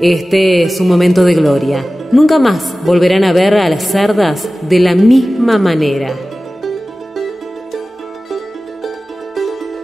este es un momento de gloria. Nunca más volverán a ver a las cerdas de la misma manera.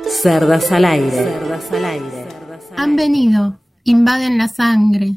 Cerdas al aire. Han venido, invaden la sangre,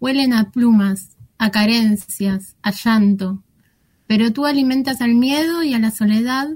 huelen a plumas, a carencias, a llanto. Pero tú alimentas al miedo y a la soledad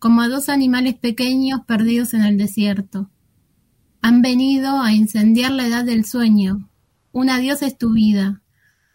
como a dos animales pequeños perdidos en el desierto. Han venido a incendiar la edad del sueño, una diosa es tu vida,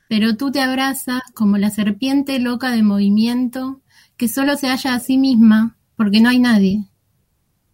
pero tú te abrazas como la serpiente loca de movimiento que solo se halla a sí misma porque no hay nadie.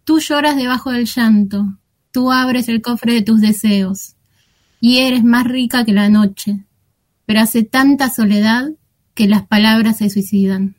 Tú lloras debajo del llanto, tú abres el cofre de tus deseos, y eres más rica que la noche, pero hace tanta soledad que las palabras se suicidan.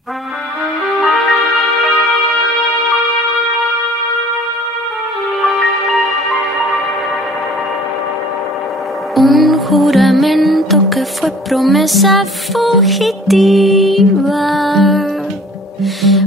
Fue promesa fugitiva.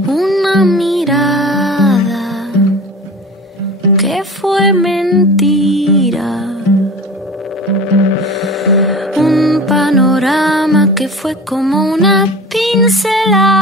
Una mirada que fue mentira. Un panorama que fue como una pincelada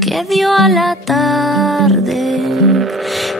que dio a la tarde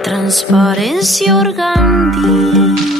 transparencia orgánica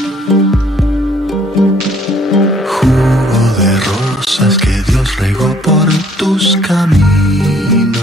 por tus caminos,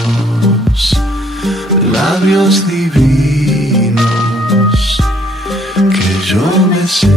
labios divinos que yo besé.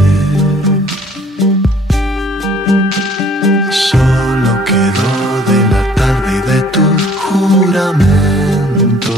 Solo quedó de la tarde y de tu juramento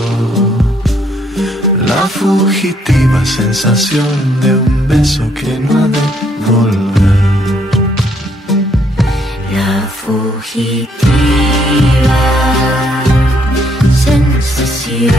la fugitiva sensación de un beso que no ha de volver. Fugitiva sensación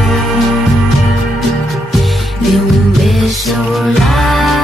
de un beso Buenas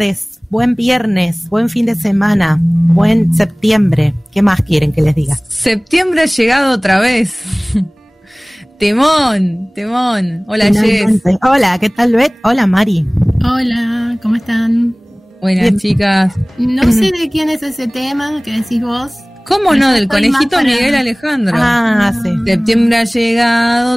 tardes, buen viernes, buen fin de semana, buen septiembre. ¿Qué más quieren que les diga? Septiembre ha llegado otra vez. Temón, temón. Hola, Jess. Hola, ¿qué tal, Bet? Hola, Mari. Hola, ¿cómo están? Buenas, chicas. No sé de quién es ese tema que decís vos. ¿Cómo no? Del conejito Miguel Alejandro. Ah, sí. Septiembre ha llegado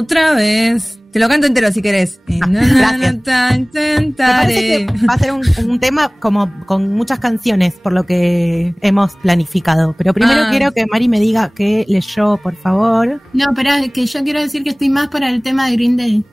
otra vez. Te lo canto entero si querés. Ah, gracias. Me parece que va a ser un, tema como con muchas canciones, por lo que hemos planificado. Pero primero Ah. quiero que Mari me diga qué leyó, por favor. No, pero es que yo quiero decir que estoy más para el tema de Green Day.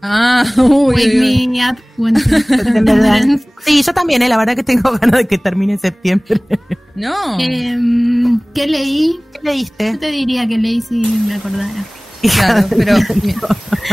Ah, uy, Wake uy, uy. me up when En verdad. Sí, yo también, eh, la verdad que tengo ganas de que termine septiembre. No. Em, ¿Qué leí? ¿Qué leíste? Yo te diría que leí si me acordara. Claro, pero,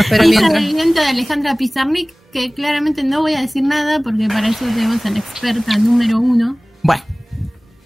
pero Hija mientras. de Alejandra Pizarnik, que claramente no voy a decir nada porque para eso tenemos a la experta número uno. Bueno,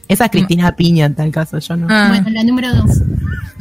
esa es Cristina Piña en tal caso, yo no. Ah, Bueno, la número dos.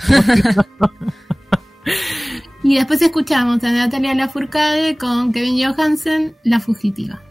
y después escuchamos a Natalia Lafourcade con Kevin Johansen, La Fugitiva.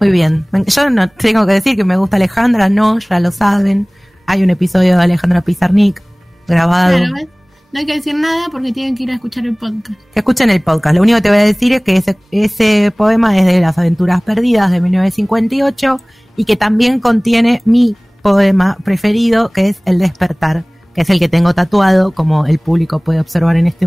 Muy bien. Yo no tengo que decir que me gusta Alejandra, no, ya lo saben. Hay un episodio de Alejandra Pizarnik grabado. Claro. No hay que decir nada porque tienen que ir a escuchar el podcast. Que escuchen el podcast. Lo único que te voy a decir es que ese, ese poema es de Las Aventuras Perdidas de 1958 y que también contiene mi poema preferido, que es El Despertar, que es el que tengo tatuado, como el público puede observar en este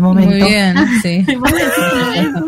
momento. Muy bien, sí. Público.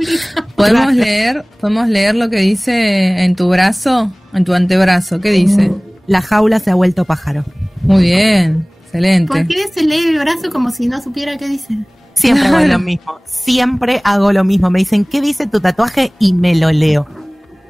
¿Podemos leer, ¿Podemos leer lo que dice en tu brazo? En tu antebrazo. ¿Qué dice? La jaula se ha vuelto pájaro. Muy bien. Excelente. ¿Por qué se lee el brazo como si no supiera qué dice? Siempre hago lo mismo. Siempre hago lo mismo. Me dicen, ¿qué dice tu tatuaje? Y me lo leo.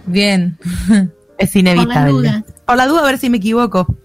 Bien. Es inevitable. Por las dudas. Por la duda, a ver si me equivoco.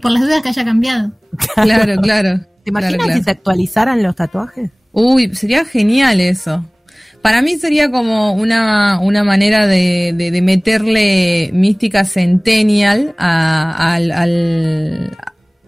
Por las dudas que haya cambiado. Claro, claro. ¿Te imaginas Claro, claro. si se actualizaran los tatuajes? Uy, sería genial eso. Para mí sería como una, una manera de, de, de meterle mística centennial a- al, al,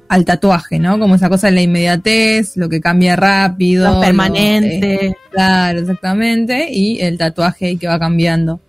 al tatuaje, ¿no? Como esa cosa de la inmediatez, lo que cambia rápido. Los lo- permanentes. eh, claro, exactamente. Y el tatuaje que va cambiando.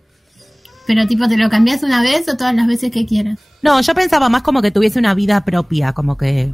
Pero tipo, ¿te lo cambias una vez o todas las veces que quieras? No, yo pensaba más como que tuviese una vida propia, como que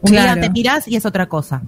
un Claro. día te mirás y es otra cosa.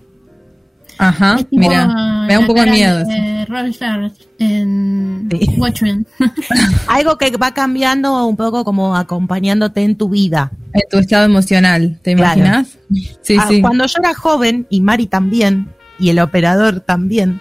Ajá, tipo mira, me da un poco de miedo. de Roger en Sí. Watchmen. Algo que va cambiando un poco como acompañándote en tu vida. En tu estado emocional, ¿te Claro. imaginas? Sí, Ah, sí. Cuando yo era joven, y Mari también, y el operador también,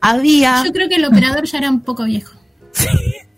había... Yo creo que el operador ya era un poco viejo.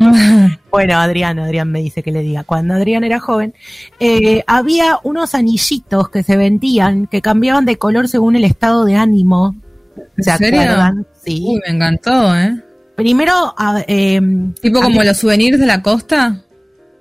Bueno, Adrián, Adrián me dice que le diga. Cuando Adrián era joven, eh, había unos anillitos que se vendían que cambiaban de color según el estado de ánimo. ¿En ¿Se serio? acuerdan? Sí. Uy, me encantó, ¿eh? Primero, eh, Tipo como los souvenirs de la costa.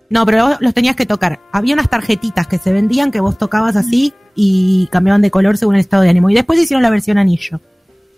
No, pero vos los tenías que tocar. Había unas tarjetitas que se vendían que vos tocabas así y cambiaban de color según el estado de ánimo. Y después hicieron la versión anillo,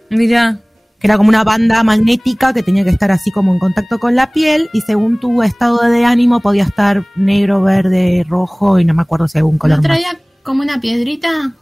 Mira, que era como una banda magnética que tenía que estar así como en contacto con la piel y según tu estado de ánimo podía estar negro, verde, rojo y no me acuerdo si algún color ¿No más. traía como una piedrita?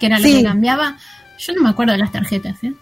Que era lo Sí. que cambiaba. Yo no me acuerdo de las tarjetas, ¿eh?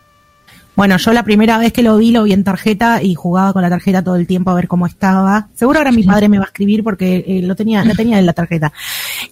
Bueno, yo la primera vez que lo vi, lo vi en tarjeta y jugaba con la tarjeta todo el tiempo a ver cómo estaba. Seguro ahora mi padre me va a escribir porque eh, lo tenía, lo tenía en la tarjeta.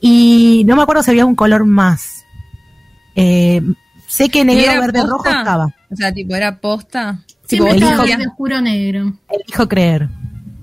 Y no me acuerdo si había un color más. Eh, sé que ¿Y negro, era verde, rojo posta? estaba. O sea, tipo, era posta. Siempre el estaba hijo- de oscuro negro. Elijo creer.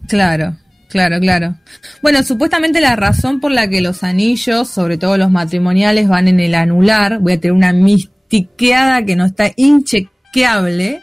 Claro, claro, claro. Bueno, supuestamente la razón por la que los anillos, sobre todo los matrimoniales, van en el anular, voy a tener una mistiqueada que no está inchequeable,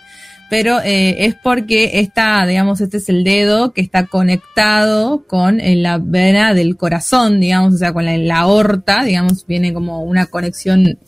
pero eh, es porque esta, digamos, este es el dedo que está conectado con eh, la vena del corazón, digamos, o sea, con la, la aorta, digamos, viene como una conexión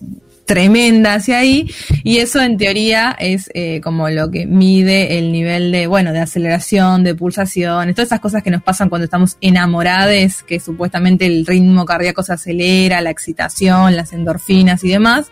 tremenda hacia ahí y eso en teoría es eh, como lo que mide el nivel de bueno de aceleración de pulsación todas esas cosas que nos pasan cuando estamos enamorados que supuestamente el ritmo cardíaco se acelera la excitación las endorfinas y demás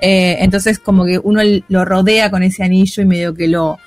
Eh, entonces como que uno lo rodea con ese anillo y medio que lo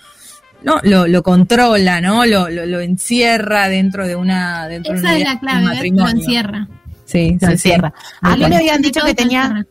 no, lo, lo controla, ¿no? Lo, lo, lo encierra dentro de una dentro de Esa una es la clave. Lo encierra. Sí, Lo sí, encierra. sí. A mí me habían dicho que te tenía, encierra.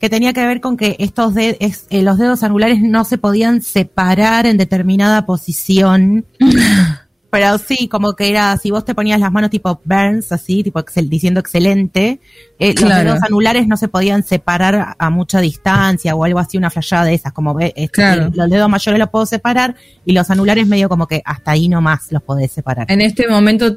Que tenía que ver con que estos de- eh, los dedos angulares no se podían separar en determinada posición Pero sí, como que era, si vos te ponías las manos tipo Burns, así, tipo excel, diciendo excelente, eh, los dedos anulares no se podían separar a mucha distancia o algo así, una flayada de esas, como este, Claro. los dedos mayores los puedo separar y los anulares medio como que hasta ahí nomás los podés separar. En este momento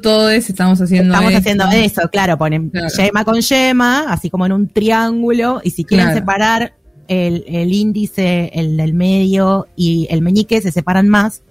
todos estamos haciendo Estamos esto. haciendo eso, claro, ponen Claro. yema con yema, así como en un triángulo, y si quieren separar el, el índice, el del medio y el meñique, se separan más,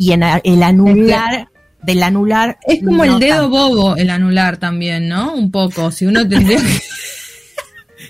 y en el anular, del anular... Es como no el dedo tanto. bobo, el anular también, ¿no? Un poco. Si uno tendría que...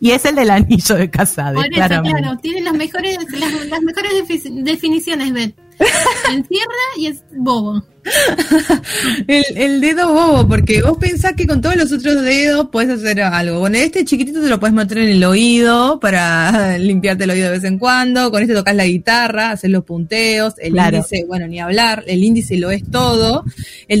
Y es el del anillo de casado, Por eso, claramente. claro, tiene las mejores, las, las mejores defi- definiciones, Bet. Encierra y es bobo. El, el dedo bobo, porque vos pensás que con todos los otros dedos puedes hacer algo. Con este chiquitito te lo puedes meter en el oído para limpiarte el oído de vez en cuando. Con este tocas la guitarra, hacer los punteos. El Claro. índice, bueno, ni hablar. El índice lo es todo. El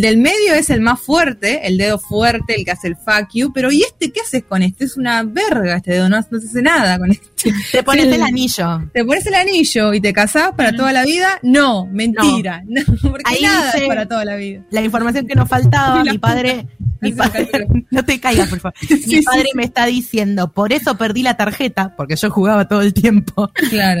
del medio es el más fuerte, el dedo fuerte, el que hace el fuck you. Pero ¿y este qué haces con este? Es una verga este dedo, no, no se hace nada con este. Te pones el anillo. ¿Te pones el anillo y te casás para toda la vida? No, mentira. No, porque Ahí nada dice- para toda la vida. La información que nos faltaba, mi padre... Mi me no te caigas, por favor. Mi sí, padre sí. me está diciendo, por eso perdí la tarjeta, porque yo jugaba todo el tiempo. Claro.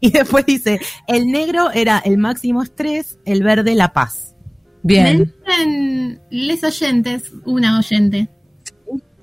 y después dice, el negro era el máximo estrés, el verde la paz. Me Bien. dicen les oyentes, una oyente,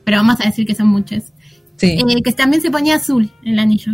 pero vamos a decir que son muchas, Sí. eh, que también se ponía azul el anillo.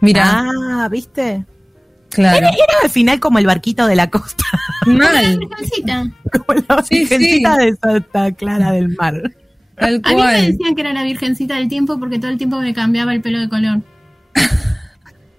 Mira, Ah, ¿viste? Claro. Era al final como el barquito de la costa, Mal. virgencita. como la Sí, virgencita sí. de Santa Clara del Mar. Tal A mí me cual. decían que era la virgencita del tiempo porque todo el tiempo me cambiaba el pelo de color.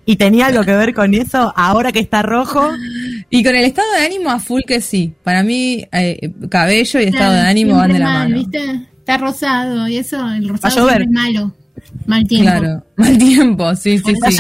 Y tenía algo que ver con eso, ahora que está rojo. Y con el estado de ánimo a full que sí. Para mí, eh, cabello y estado de ánimo van de la mal, mano. ¿viste? Está rosado y eso, el rosado es malo. Mal tiempo. Claro. Mal tiempo, sí, sí, sí.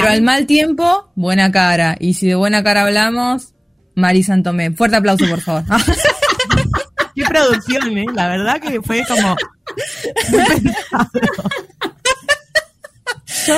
Pero al mal tiempo, buena cara. Y si de buena cara hablamos, Mari Santomé. Fuerte aplauso, por favor. Qué producción, ¿eh? La verdad que fue como muy pensado. Yo,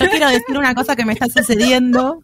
yo quiero decir una cosa que me está sucediendo.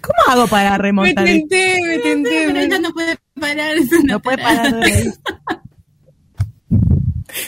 ¿Cómo hago para me remontar esto? tenté, me tenté. Pero me- ella no puede parar. No puede parar.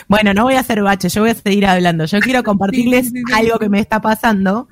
Bueno, no voy a hacer bache, yo voy a seguir hablando. Yo quiero compartirles algo que me está pasando,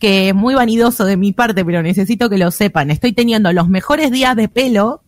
que es muy vanidoso de mi parte, pero necesito que lo sepan. Estoy teniendo los mejores días de pelo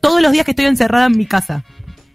todos los días que estoy encerrada en mi casa.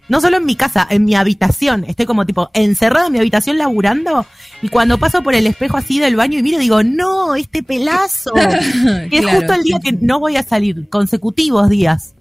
No solo en mi casa, en mi habitación. Estoy como tipo encerrada en mi habitación laburando y cuando paso por el espejo así del baño y miro digo, no, este pelazo. que es Claro. justo el día que no voy a salir, consecutivos días.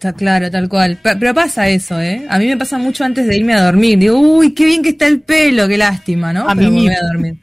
Está claro, tal cual. Pe- Pero pasa eso, ¿eh? A mí me pasa mucho antes de irme a dormir. Digo, uy, qué bien que está el pelo, qué lástima, ¿no? A Pero mí me voy a dormir.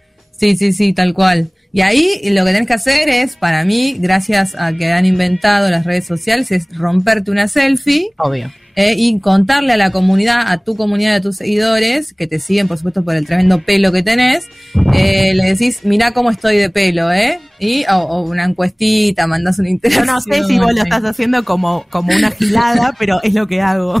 Sí, sí, sí, tal cual. Y ahí lo que tenés que hacer es, para mí, gracias a que han inventado las redes sociales, es romperte una selfie Obvio. Eh, y contarle a la comunidad, a tu comunidad, a tus seguidores, que te siguen, por supuesto, por el tremendo pelo que tenés, eh, le decís, mirá cómo estoy de pelo, ¿eh? Y, o, o una encuestita, mandás una Yo interacción. no sé si vos lo estás haciendo como, como una gilada, pero es lo que hago.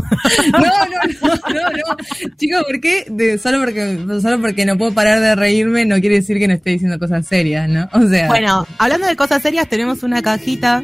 No, no, no, no, no. Chicos, ¿por qué? De- solo porque solo porque no puedo parar de reírme no quiere decir que no esté diciendo cosas serias, ¿no? O sea, Bueno, hablando de cosas serias, tenemos una cajita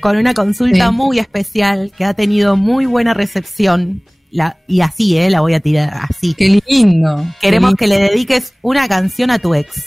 con una consulta Sí. muy especial que ha tenido muy buena recepción. La, y así, ¿eh? La voy a tirar así. qué lindo. Queremos Qué que le dediques una canción a tu ex.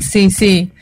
Sí, sí.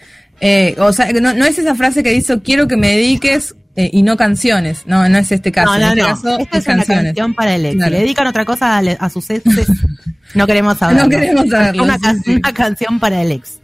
Eh, o sea, no, no es esa frase que dice quiero que me dediques eh, y no canciones. No, no es este caso. no, no, en este caso Esta es es una canción para el ex. Claro. Si le dedican otra cosa a, le- a sus exes, no queremos saberlo. No queremos saberlo, Una, sí, ca- sí. una canción para el ex.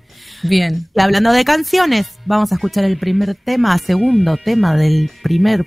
Bien. Y hablando de canciones, vamos a escuchar el primer tema, segundo tema del primer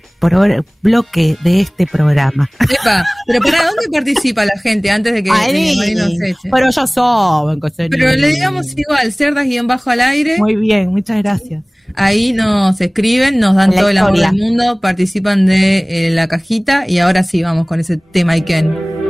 bloque de este programa. Epa, pero para dónde participa la gente antes de que, Mari nos eche? pero que se- Pero le digamos igual, cerdas guion bajo al aire. Muy bien, muchas gracias. Ahí nos escriben, nos dan La todo el amor del mundo, participan de eh, la cajita y ahora sí vamos con ese tema Iken.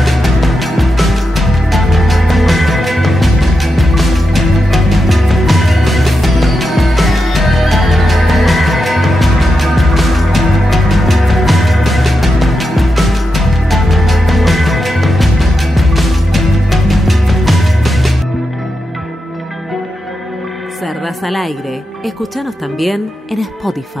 También en Spotify.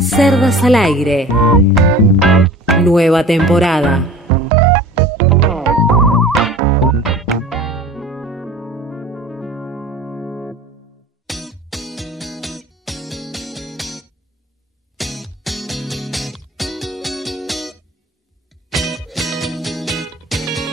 Cerdas al aire. Nueva temporada.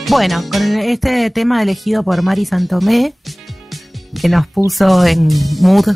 Bueno, con este tema elegido por Mari Santomé, que nos puso en mood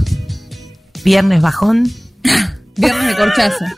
viernes bajón. viernes de corchazo.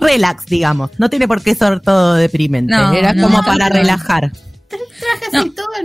Relax, digamos. No tiene por qué ser todo deprimente. Era como para relajar.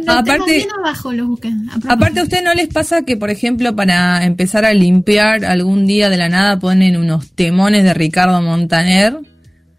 aparte, aparte a usted no les pasa que, por ejemplo, para empezar a limpiar algún día de la nada ponen unos temones de Ricardo Montaner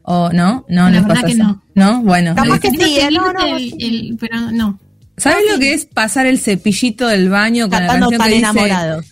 ¿O no? No, la verdad que no. no. Bueno. Capaz que sí, ¿eh? no, no. pero no. ¿Sabes lo que es pasar el cepillito del baño con la canción que enamorado.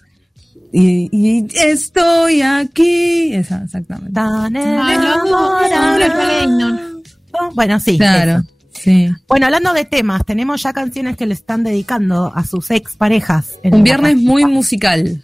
Y, y, estoy aquí. Esa, exactamente. Tan. Bueno, sí. Claro. Sí. Bueno, hablando de temas, tenemos ya canciones que le están dedicando a sus ex parejas. Un viernes muy musical.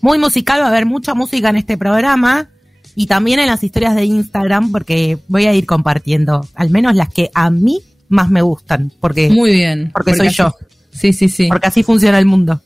Muy musical, va a haber mucha música en este programa y también en las historias de Instagram porque voy a ir compartiendo al menos las que a mí más me gustan porque muy bien porque, soy yo sí sí sí porque así funciona el mundo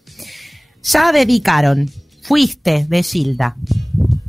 ya dedicaron fuiste de Gilda.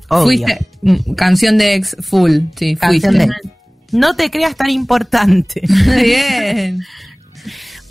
Fuiste mm, canción de ex full sí canción fuiste. de no te creas tan importante. Bien.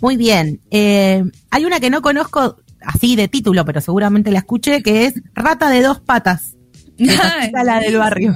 Muy bien. Eh, hay una que no conozco así de título pero seguramente la escuché que es rata de dos patas. La del barrio.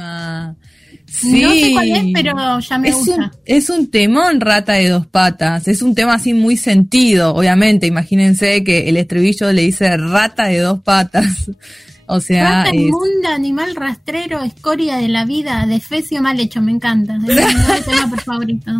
Sí. No sé cuál es, pero ya me es gusta. Un, es un temón rata de dos patas. Es un tema así muy sentido, obviamente. Imagínense que el estribillo le dice rata de dos patas. O sea. Rata inmunda, animal rastrero, escoria de la vida, defecio mal hecho, me encanta. Es mi nuevo tema favorito.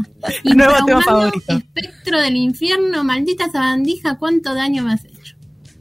Y nuevo tema favorito. Espectro del infierno, maldita sabandija, cuánto daño me hace.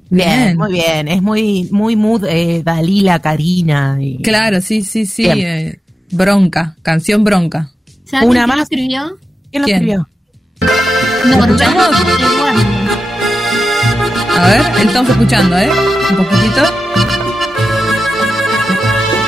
Bien, muy bien. Es muy, muy mood eh, Dalila, Karina. Y... Claro, sí, sí, sí. Eh, bronca, canción bronca. Una quién más. escribió? ¿Quién lo escribió? No, escuchamos? A ver, estamos escuchando, ¿eh? Un poquitito.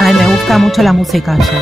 Ay, me gusta mucho la música ya.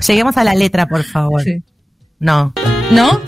Lleguemos a la letra, por favor. Sí. No. ¿No?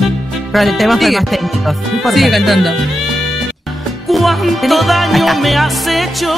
Problemas más técnicos. Sigue cantando. ¿Cuánto daño me has hecho?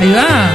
Ahí va.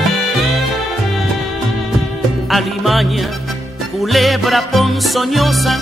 Alimaña, culebra ponzoñosa,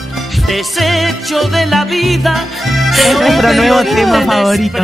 desecho de la vida. Es nuestro nuevo tema favorito.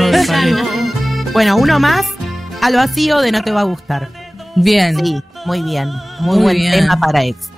Bueno, uno más al vacío de No Te Va a Gustar. Bien. Sí, muy bien. Muy, buen tema para ex.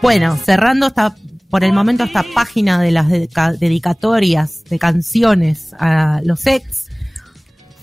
Bueno, cerrando esta por el momento esta página de las dedicatorias de canciones a los ex.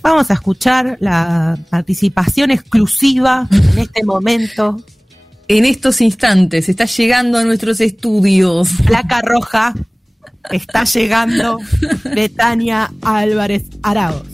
Vamos a escuchar la participación exclusiva en este momento. En estos instantes está llegando a nuestros estudios. Placa roja. Está llegando Betania Álvarez Araos.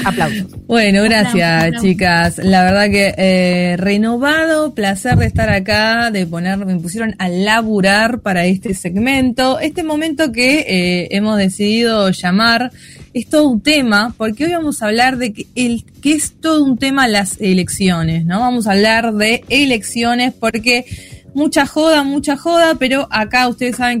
Aplausos. Bueno, gracias chicas. La verdad que eh, renovado, placer de estar acá, de poner, me pusieron a laburar para este segmento. Este momento que eh, hemos decidido llamar es todo un tema, porque hoy vamos a hablar de que, el, que es todo un tema las elecciones, ¿no? Vamos a hablar de elecciones porque mucha joda, mucha joda, pero acá ustedes saben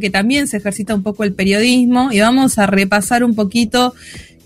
que también se ejercita un poco el periodismo y vamos a repasar un poquito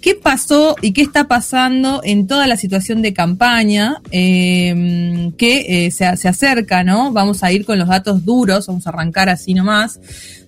¿Qué pasó y qué está pasando en toda la situación de campaña em, que eh, se, acerca, ¿no? Vamos a ir con los datos duros, vamos a arrancar así nomás.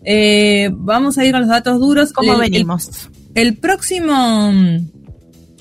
Eh, vamos a ir con los datos duros. ¿Cómo venimos? El próximo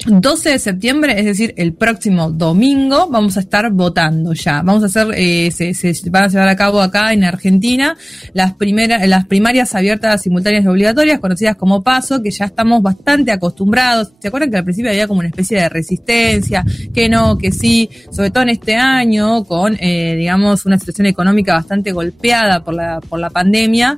12 de septiembre, es decir, el próximo domingo, vamos a estar votando ya. Vamos a hacer, eh, se, se, van a llevar a cabo acá en Argentina las primeras, las primarias abiertas, simultáneas y obligatorias, conocidas como PASO, que ya estamos bastante acostumbrados. ¿Se acuerdan que al principio había como una especie de resistencia? Que no, que sí, sobre todo en este año, con, eh, digamos, una situación económica bastante golpeada por la, por la pandemia,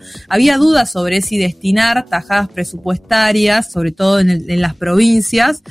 había dudas sobre si destinar tajadas presupuestarias, sobre todo en, en las provincias,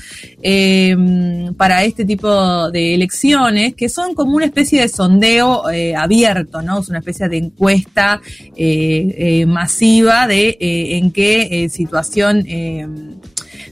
em, para este tipo de elecciones, que son como una especie de sondeo eh, abierto, ¿no? Es una especie de encuesta eh, masiva de en qué situación em,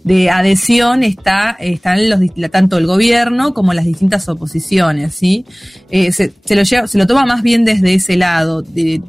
de adhesión está, están los, tanto el gobierno como las distintas oposiciones, ¿sí? Eh, se, lo se lo toma más bien desde ese lado. De,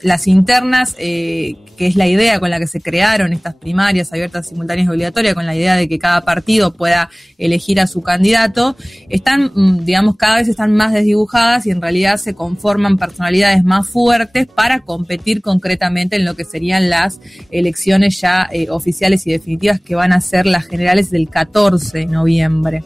las internas, eh, que es la idea con la que se crearon estas primarias abiertas, simultáneas y obligatorias, con la idea de que cada partido pueda elegir a su candidato, están, mm, digamos, cada vez están más desdibujadas y en realidad se conforman personalidades más fuertes para competir concretamente en lo que serían las elecciones ya eh, oficiales y definitivas que van a ser las generales del 14 de noviembre.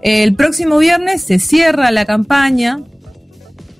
El próximo viernes se cierra la campaña.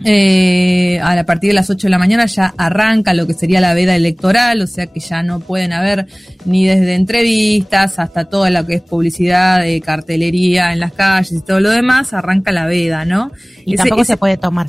Eh, a partir de las 8 de la mañana ya arranca lo que sería la veda electoral, o sea que ya no pueden haber ni desde entrevistas hasta toda lo que es publicidad, de cartelería en las calles y todo lo demás, arranca la veda, ¿no? Y tampoco se puede tomar.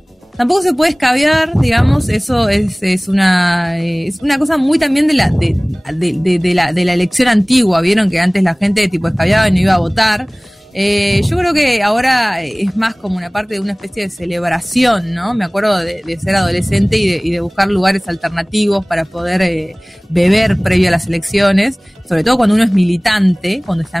Tampoco se puede escabear, digamos, eso es, una es una cosa muy también de la de, de, de, la de la elección antigua, vieron que antes la gente tipo escabeaba y no iba a votar. Eh, yo creo que ahora es más como una parte de una especie de celebración, ¿no? Me acuerdo de, ser adolescente y de, buscar lugares alternativos para poder eh, beber previo a las elecciones, sobre todo cuando uno es militante, cuando está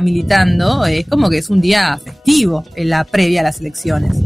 militando, es como que es un día festivo en la previa a las elecciones.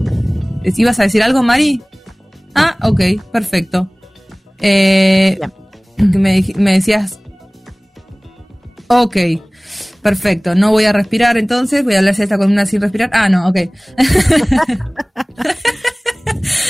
¿Ibas a decir algo, Mari? Ah, ok, perfecto. Eh, me, me decías. Ok, perfecto. No voy a respirar entonces. Voy a hablar de esta columna sin respirar. Ah, no, ok.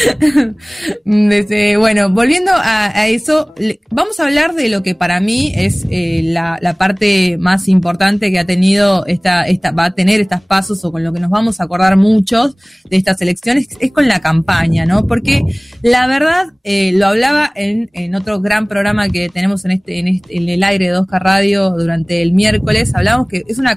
Bueno, volviendo a, eso, vamos a hablar de lo que para mí es eh, la, parte más importante que ha tenido esta, esta, va a tener estas pasos o con lo que nos vamos a acordar muchos de estas elecciones, es con la campaña, ¿no? Porque la verdad, eh, lo hablaba en, en, otro gran programa que tenemos en este, en este, en el aire de Oscar Radio durante el miércoles, hablamos que es una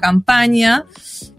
campaña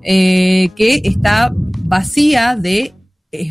eh, que está vacía de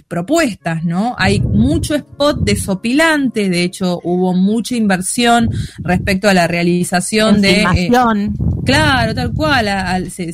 propuestas, ¿no? Hay mucho spot desopilante, de hecho hubo mucha inversión respecto a la realización de... Eh, claro, tal cual,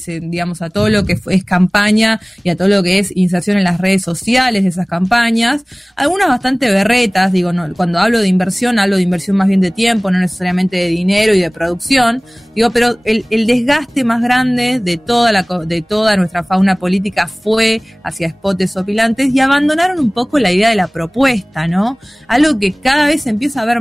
digamos, a todo lo que es campaña y a todo lo que es inserción en las redes sociales de esas campañas. Algunas bastante berretas, digo, no, cuando hablo de inversión, hablo de inversión más bien de tiempo, no necesariamente de dinero y de producción, digo, pero el, desgaste más grande de toda, la, de toda nuestra fauna política fue hacia spots desopilantes y abandonaron un poco la idea de la propuesta, ¿no? Algo que cada vez se empieza a ver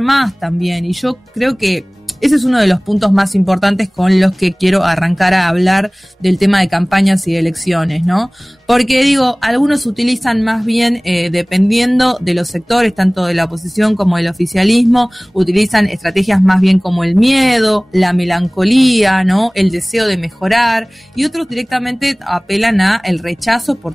más también. Y yo creo que ese es uno de los puntos más importantes con los que quiero arrancar a hablar del tema de campañas y elecciones, ¿no? Porque digo, algunos utilizan más bien, eh, dependiendo de los sectores, tanto de la oposición como del oficialismo, utilizan estrategias más bien como el miedo, la melancolía, ¿no? El deseo de mejorar, y otros directamente apelan a el rechazo por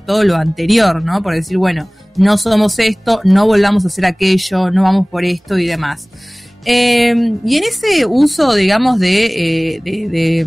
todo lo anterior, ¿no? Por decir, bueno, no somos esto, no volvamos a hacer aquello, no vamos por esto y demás. Eh, y en ese uso, digamos, de, eh, de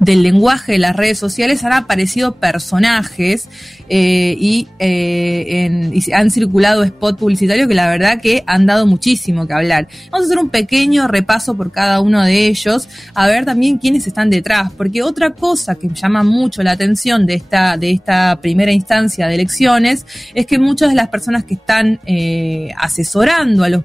del lenguaje de las redes sociales han aparecido personajes eh, y, eh, han circulado spots publicitarios que la verdad que han dado muchísimo que hablar. Vamos a hacer un pequeño repaso por cada uno de ellos, a ver también quiénes están detrás, porque otra cosa que llama mucho la atención de esta, de esta primera instancia de elecciones es que muchas de las personas que están eh, asesorando a los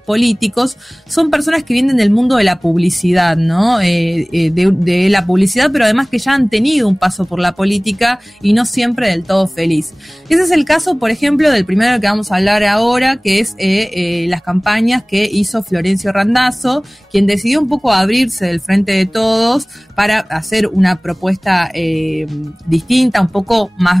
políticos son personas que vienen del mundo de la publicidad, ¿no? de, de la publicidad, pero además que ya han tenido un paso por la política y no siempre del todo feliz. Ese es el caso, por ejemplo, del primero que vamos a hablar ahora, que es eh, eh, las campañas que hizo Florencio Randazzo, quien decidió un poco abrirse del frente de todos para hacer una propuesta eh, distinta, un poco más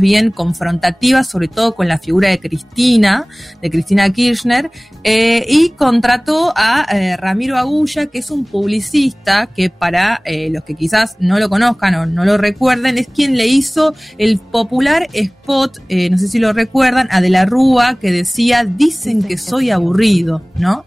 bien confrontativa, sobre todo con la figura de Cristina, de Cristina Kirchner, y contrató a Ramiro Agulla, que es un publicista que para los que quizás no lo conozcan no lo recuerden, es quien le hizo el popular spot, eh, no sé si lo recuerdan, a De la Rúa, que decía, dicen que soy aburrido, ¿no?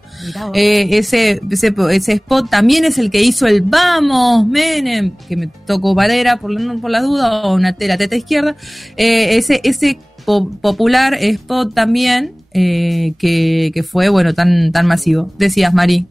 Eh, ese, ese, ese, spot también es el que hizo el Vamos, Menem, que me tocó Valera por la, por la duda, o una tela teta izquierda. Eh, ese, ese popular spot también, que, que, fue, bueno, tan, tan masivo. Decías, Mari.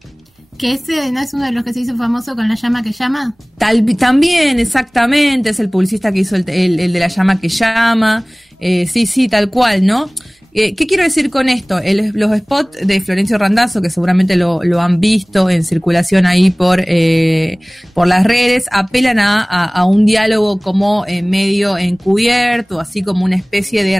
Que ese no es uno de los que se hizo famoso con la llama que llama. Tal, también, exactamente, es el publicista que hizo el, de la llama que llama. Eh, sí, sí, tal cual, ¿no? Eh, ¿Qué quiero decir con esto? los spots de Florencio Randazzo, que seguramente lo, han visto en circulación ahí por, eh, por las redes, apelan a, un diálogo como medio encubierto, así como una especie de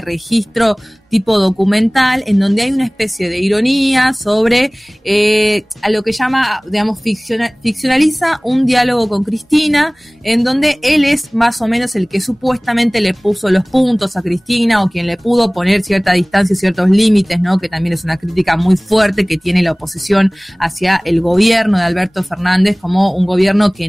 registro tipo documental, en donde hay una especie de ironía sobre eh, a lo que llama, digamos, ficcionaliza un diálogo con Cristina, en donde él es más o menos el que supuestamente le puso los puntos a Cristina o quien le pudo poner cierta distancia y ciertos límites, ¿no? Que también es una crítica muy fuerte que tiene la oposición hacia el gobierno de Alberto Fernández como un gobierno que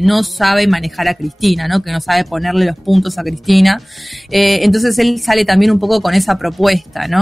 no sabe manejar a Cristina, ¿no? Que no sabe ponerle los puntos a Cristina. Eh, entonces él sale también un poco con esa propuesta, ¿no?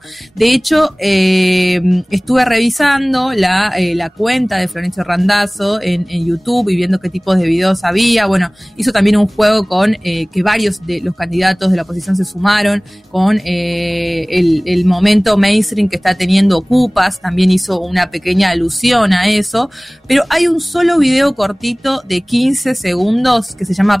De hecho, eh, estuve revisando la, eh, la, cuenta de Florencio Randazzo en, YouTube y viendo qué tipos de videos había. Bueno, hizo también un juego con eh, que varios de los candidatos de la oposición se sumaron, con el, el, momento mainstream que está teniendo Ocupas, también hizo una pequeña alusión a eso. Pero hay un solo video cortito de 15 segundos que se llama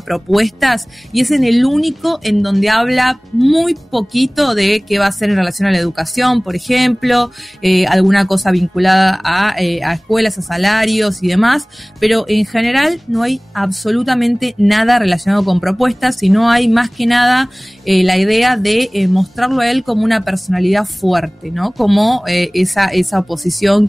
Propuestas y es en el único en donde habla muy poquito de qué va a hacer en relación a la educación, por ejemplo, eh, alguna cosa vinculada eh, a, escuelas, a salarios y demás, pero en general no hay absolutamente nada relacionado con propuestas, sino hay más que nada eh, la idea de mostrarlo a él como una personalidad fuerte, ¿no? Como esa, esa oposición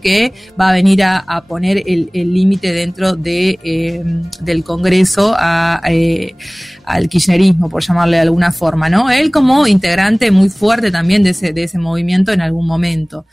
que va a venir a, poner el límite dentro de, del Congreso al kirchnerismo, por llamarle de alguna forma, ¿no? Él como integrante muy fuerte también de ese, de ese movimiento en algún momento.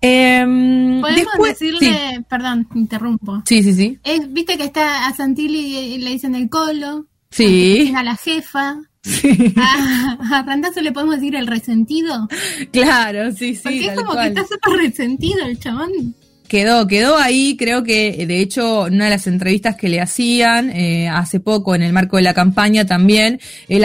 Em, Podemos decirle, perdón, interrumpo. Sí, sí, sí. Viste que está a Santilli y le dicen el colo. Sí. A la jefa. Sí. A, a le podemos decir el resentido. Claro, sí, sí. Porque es como que está súper resentido el chabón. Quedó, quedó ahí, creo que de hecho una de las entrevistas que le hacían eh, hace poco en el marco de la campaña también, él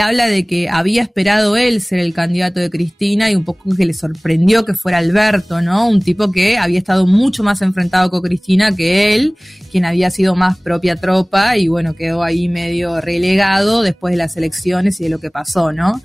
habla de que había esperado él ser el candidato de Cristina y un poco que le sorprendió que fuera Alberto, ¿no? Un tipo que había estado mucho más enfrentado con Cristina que él, quien había sido más propia tropa y bueno, quedó ahí medio relegado después de las elecciones y de lo que pasó, ¿no?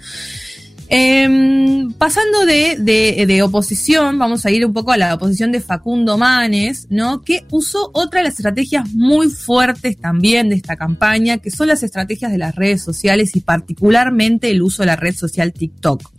Em, pasando de, de, oposición, vamos a ir un poco a la oposición de Facundo Manes, ¿no? Que usó otra de las estrategias muy fuertes también de esta campaña, que son las estrategias de las redes sociales y particularmente el uso de la red social TikTok.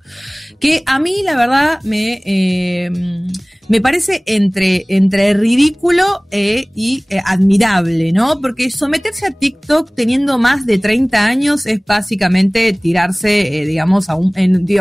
Que a mí, la verdad, me, em, me parece entre, entre ridículo eh, y eh, admirable, ¿no? Porque someterse a TikTok teniendo más de 30 años es básicamente tirarse, eh, digamos, a un...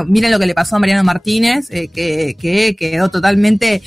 miren lo que le pasó a Mariano Martínez, que, que, quedó totalmente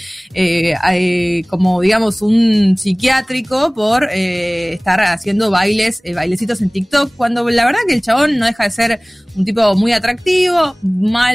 como, digamos, un psiquiátrico por estar haciendo bailes, bailecitos en TikTok, cuando la verdad que el chabón no deja de ser un tipo muy atractivo, mal,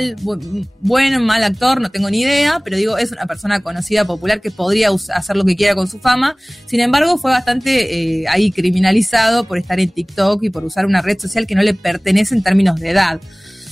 bueno, mal actor, no tengo ni idea, pero digo, es una persona conocida, popular, que podría hacer lo que quiera con su fama. Sin embargo, fue bastante eh, ahí criminalizado por estar en TikTok y por usar una red social que no le pertenece en términos de edad.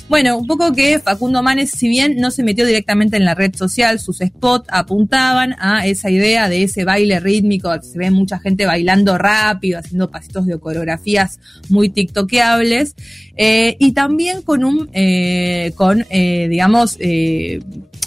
Bueno, un poco que Facundo Manes, si bien no se metió directamente en la red social, sus spots apuntaban a esa idea de ese baile rítmico, se ve mucha gente bailando rápido, haciendo pasitos de coreografías muy tiktokeables, eh, y también con un, eh, con, digamos,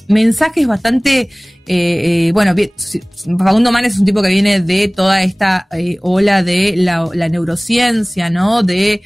mensajes bastante eh, eh, bueno, Facundo Manes es un tipo que viene de toda esta eh, ola de la, neurociencia, ¿no? De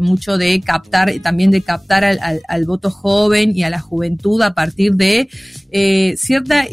mucho de captar, también de captar al, voto joven y a la juventud a partir de cierta,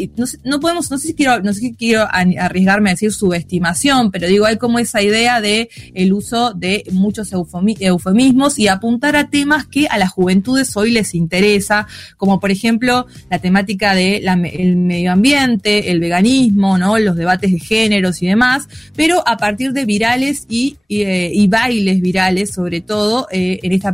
no, podemos, no sé si quiero, no sé si quiero arriesgarme a decir subestimación, pero digo, hay como esa idea de el uso de muchos eufemismos y apuntar a temas que a las juventudes hoy les interesa, como por ejemplo la temática del el medio ambiente, el veganismo, ¿no? Los debates de géneros y demás, pero a partir de virales y, eh, bailes virales, sobre todo eh, en esta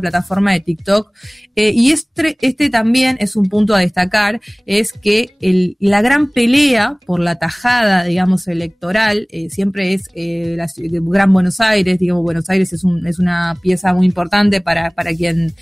plataforma de TikTok. Eh, y este, este también es un punto a destacar, es que la gran pelea por la tajada, digamos, electoral, siempre es la Gran Buenos Aires, digamos, Buenos Aires es, un, es una pieza muy importante para quien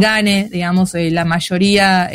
gane, digamos, la mayoría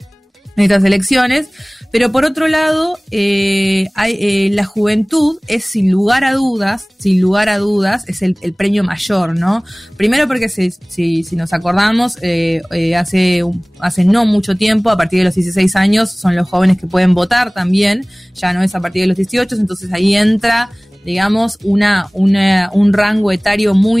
en estas elecciones. Pero por otro lado, eh, hay, eh, la juventud es sin lugar a dudas, sin lugar a dudas, es el, premio mayor, ¿no? Primero porque si, si, nos acordamos, eh, hace, hace no mucho tiempo, a partir de los 16 años, son los jóvenes que pueden votar también, ya no es a partir de los 18, entonces ahí entra digamos, una, una, un rango etario muy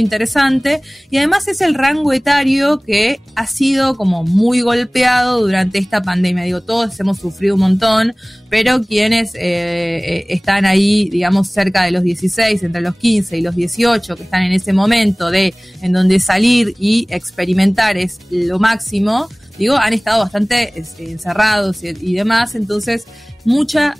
interesante y además es el rango etario que ha sido como muy golpeado durante esta pandemia. Digo, todos hemos sufrido un montón, pero quienes eh, eh, están ahí, digamos, cerca de los 16, entre los 15 y los 18, que están en ese momento de en donde salir y experimentar es lo máximo, digo, han estado bastante este, encerrados y, demás, entonces mucha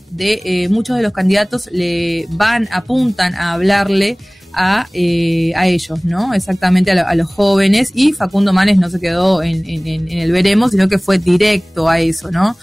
de, eh, muchos de los candidatos le van, apuntan a hablarle a, eh, a ellos, ¿no? Exactamente a, los jóvenes y Facundo Manes no se quedó en, en, el veremos, sino que fue directo a eso, ¿no?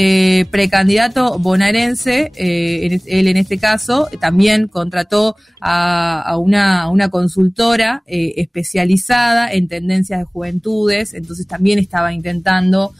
Eh, precandidato bonaerense, eh, él en este caso, también contrató a, una, consultora eh, especializada en tendencias de juventudes, entonces también estaba intentando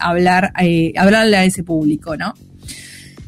hablar, hablarle a ese público, ¿no?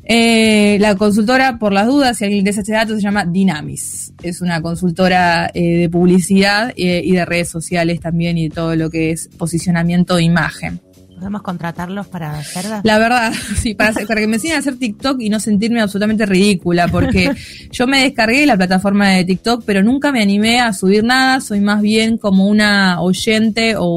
la consultora, por las dudas, si alguien interesa este dato, se llama Dynamis. Es una consultora de publicidad y de redes sociales también y de todo lo que es posicionamiento de imagen. ¿Podemos contratarlos para hacer La verdad, sí, para, para que me enseñen a hacer TikTok y no sentirme absolutamente ridícula, porque yo me descargué la plataforma de TikTok, pero nunca me animé a subir nada, soy más bien como una oyente o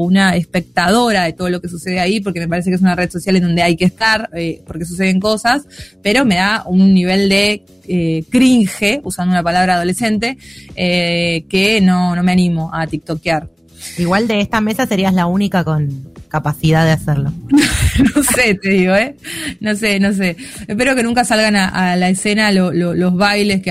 una espectadora de todo lo que sucede ahí, porque me parece que es una red social en donde hay que estar, eh, porque suceden cosas, pero me da un nivel de eh, cringe, usando una palabra adolescente, eh, que no, no me animo a TikTokear. Igual de esta mesa serías la única con capacidad de hacerlo. no sé, te digo, ¿eh? No sé, no sé. Espero que nunca salgan a, la escena los bailes que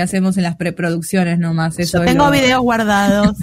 hacemos en las preproducciones nomás. Eso Yo tengo videos guardados.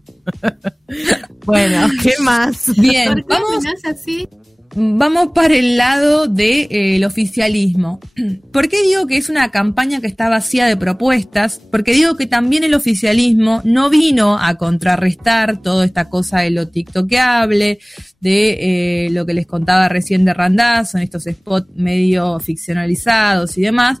bueno, ¿qué más? Bien, vamos. Así? Vamos para el lado del de, eh, oficialismo. ¿Por qué digo que es una campaña que está vacía de propuestas? Porque digo que también el oficialismo no vino a contrarrestar toda esta cosa de lo tiktokeable, de eh, lo que les contaba recién de Randazzo, en estos spots medio ficcionalizados y demás,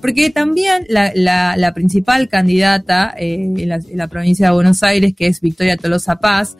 porque también la, la, principal candidata eh, en, la, provincia de Buenos Aires, que es Victoria Tolosa Paz,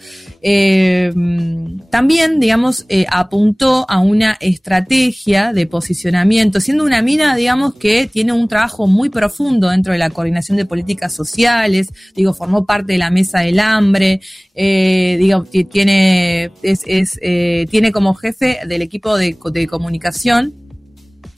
también, digamos, apuntó a una estrategia de posicionamiento, siendo una mina, digamos, que tiene un trabajo muy profundo dentro de la coordinación de políticas sociales, digo, formó parte de la mesa del hambre, digo, tiene, es, es eh, tiene como jefe del equipo de, de comunicación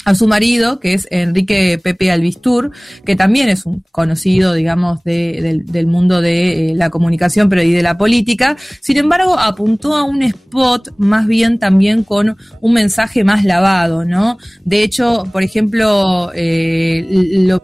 a su marido, que es Enrique Pepe Albistur, que también es un conocido, digamos, del, mundo de eh, la comunicación, pero y de la política. Sin embargo, apuntó a un spot más bien también con un mensaje más lavado, ¿no? De hecho, por ejemplo, eh,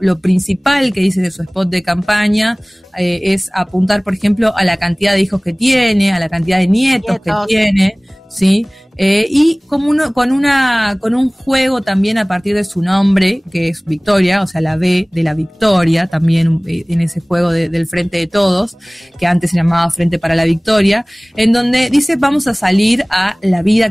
lo, principal que dice de su spot de campaña eh, es apuntar, por ejemplo, a la cantidad de hijos que tiene, a la cantidad de nietos. que tiene, ¿sí? Eh, y como uno, con, una, con un juego también a partir de su nombre, que es Victoria, o sea, la B de la Victoria, también eh, en ese juego del Frente de Todos, que antes se llamaba Frente para la Victoria, en donde dice vamos a salir a la vida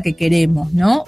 que queremos, ¿no?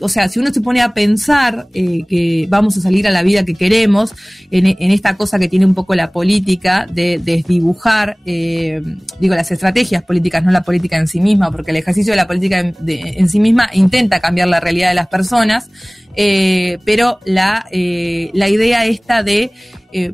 O sea, si uno se pone a pensar eh, que vamos a salir a la vida que queremos, en, esta cosa que tiene un poco la política de desdibujar, eh, digo, las estrategias políticas, no la política en sí misma, porque el ejercicio de la política en, sí misma intenta cambiar la realidad de las personas, eh, pero la, la idea esta de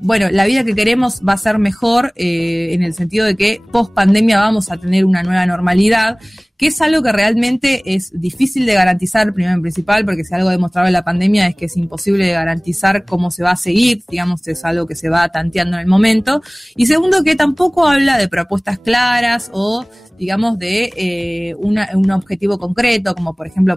bueno, la vida que queremos va a ser mejor en el sentido de que post pandemia vamos a tener una nueva normalidad que es algo que realmente es difícil de garantizar, primero en principal, porque si algo demostrado en la pandemia es que es imposible de garantizar cómo se va a seguir, digamos, es algo que se va tanteando en el momento. Y segundo, que tampoco habla de propuestas claras o, digamos, de eh, un objetivo concreto, como por ejemplo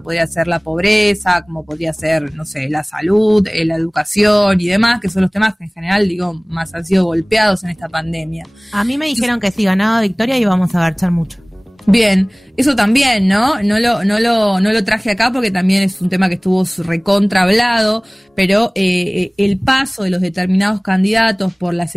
podría ser la pobreza, como podría ser, no sé, la salud, eh, la educación y demás, que son los temas que en general, digo, más han sido golpeados en esta pandemia. A mí me dijeron que si ganaba Victoria íbamos a garchar mucho. Bien, eso también, ¿no? No lo, no lo, no lo traje acá porque también es un tema que estuvo recontra hablado, pero eh, el paso de los determinados candidatos por, las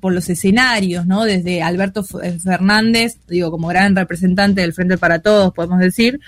por los escenarios, ¿no? Desde Alberto Fernández, digo, como gran representante del Frente para Todos, podemos decir,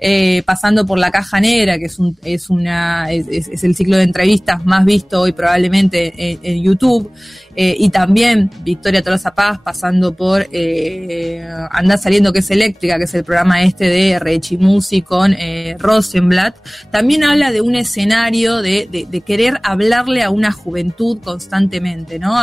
eh, pasando por la caja negra, que es, un, es, una, es, el ciclo de entrevistas más visto hoy probablemente en, YouTube, eh, y también Victoria Tolosa Paz pasando por eh, Anda Saliendo que es eléctrica, que es el programa este de Rechimusi con eh, Rosenblatt, también habla de un escenario de, querer hablarle a una juventud constantemente, ¿no?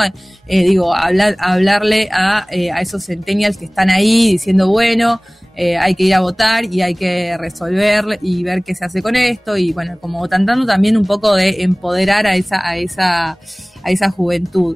digo, hablar, hablarle a, a esos centennials que están ahí diciendo, bueno, eh, hay que ir a votar y hay que resolver y ver qué se hace con esto y bueno, como tratando también un poco de empoderar a esa, a esa, a esa juventud.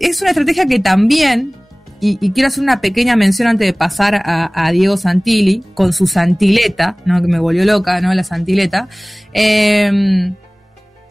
Es una estrategia que también, y, quiero hacer una pequeña mención antes de pasar a, Diego Santilli, con su santileta, ¿no? que me volvió loca, ¿no? La santileta. Eh,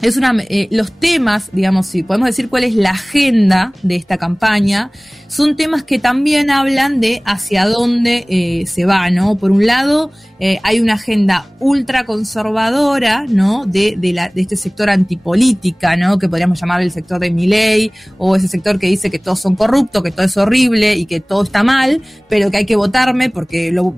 es una, eh, los temas, digamos, si podemos decir cuál es la agenda de esta campaña, son temas que también hablan de hacia dónde eh, se va, ¿no? Por un lado, eh, hay una agenda ultra conservadora, ¿no? De, de, la, de este sector antipolítica, ¿no? Que podríamos llamar el sector de Miley, o ese sector que dice que todos son corruptos, que todo es horrible y que todo está mal, pero que hay que votarme porque, lo,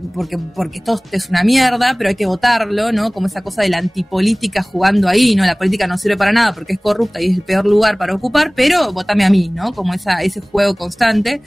porque, porque todo es una mierda, pero hay que votarlo, ¿no? Como esa cosa de la antipolítica jugando ahí, ¿no? La política no sirve para nada porque es corrupta y es el peor lugar para ocupar, pero votame a mí, ¿no? Como esa, ese juego constante.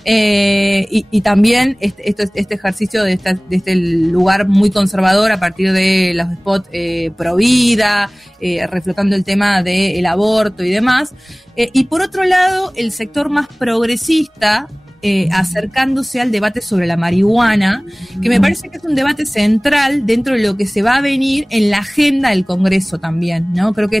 Eh, y, también este, este, ejercicio de, este lugar muy conservador a partir de los spots eh, pro vida, eh, reflotando el tema del aborto y demás. Eh, y por otro lado, el sector más progresista, eh, acercándose al debate sobre la marihuana, que me parece que es un debate central dentro de lo que se va a venir en la agenda del Congreso también, ¿no? Creo que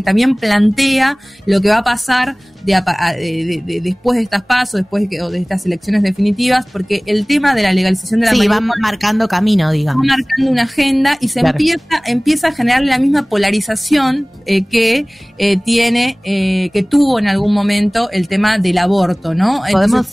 también plantea lo que va a pasar de, después de estas pasos, después de, de, estas elecciones definitivas, porque el tema de la legalización de la marihuana... va marcando camino, digamos. Va marcando una agenda y se empieza, empieza a generar la misma polarización eh, que eh, tiene, que tuvo en algún momento el tema del aborto, ¿no? Podemos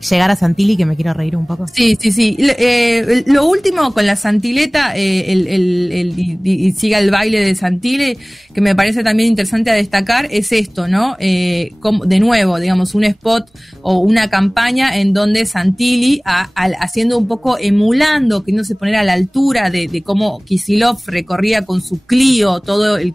llegar a Santilli, que me quiero reír un poco. Sí, sí, sí. Eh, lo último con la Santileta, eh, el, el, y siga el baile de Santilli, que me parece también interesante a destacar, es esto, ¿no? Eh, como, de nuevo, digamos, un spot o una campaña en donde Santilli, haciendo un poco, emulando, que no se poner a la altura de, cómo Kisilov recorría con su Clio todo el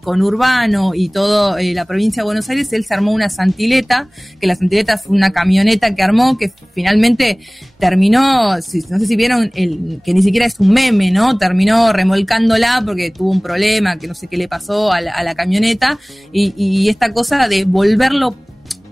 conurbano y toda la provincia de Buenos Aires, él se armó una Santileta, que la Santileta fue una camioneta que armó, que finalmente terminó, no sé si vieron, el, que ni siquiera es un meme, ¿no? Terminó remolcándola porque tuvo un problema, que no sé qué le pasó a la, camioneta, y, esta cosa de volverlo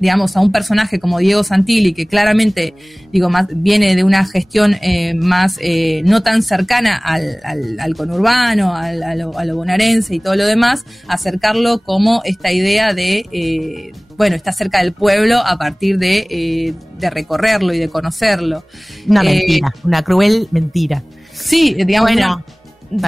digamos, a un personaje como Diego Santilli, que claramente, digo, más, viene de una gestión eh, más, eh, no tan cercana al, al, conurbano, al, a, lo, a, lo, bonaerense y todo lo demás, acercarlo como esta idea de, eh, bueno, está cerca del pueblo a partir de, eh, de recorrerlo y de conocerlo. Una eh, mentira, una cruel mentira. Sí, digamos,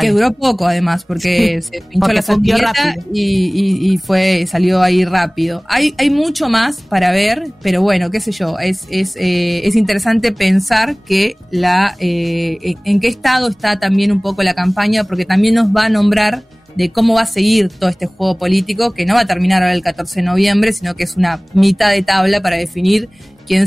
que duró poco además, porque se pinchó la santilleta y, y, fue, salió ahí rápido. Hay, hay mucho más para ver, pero bueno, qué sé yo, es, es, eh, es interesante pensar que la, en qué estado está también un poco la campaña, porque también nos va a nombrar de cómo va a seguir todo este juego político, que no va a terminar ahora el 14 de noviembre, sino que es una mitad de tabla para definir quién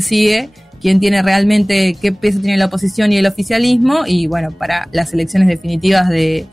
sigue, quién tiene realmente, qué peso tiene la oposición y el oficialismo, y bueno, para las elecciones definitivas de,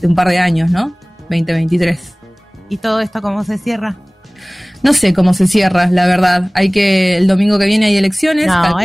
de un par de años, ¿no? 2023. ¿Y todo esto cómo se cierra? No sé cómo se cierra, la verdad. Hay que, el domingo que viene hay elecciones. No,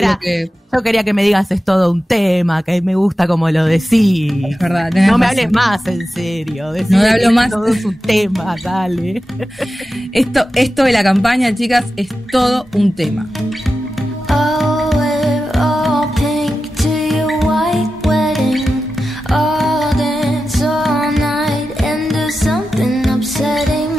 yo quería que me digas es todo un tema, que me gusta como lo decís. Es verdad. No me hables más, en serio. no me hablo más. Todo es un tema, dale. Esto, esto de la campaña, chicas, es todo un tema.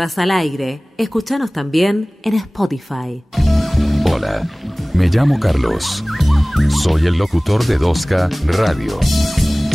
Cerdas al aire. Escúchanos también en Spotify. Hola, me llamo Carlos. Soy el locutor de 2K Radio.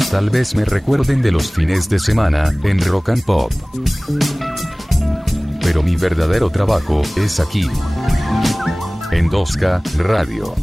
Tal vez me recuerden de los fines de semana en Rock and Pop. Pero mi verdadero trabajo es aquí, en 2K Radio.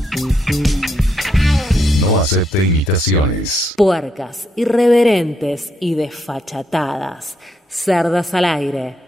No acepte imitaciones. Puercas, irreverentes y desfachatadas. Cerdas al aire.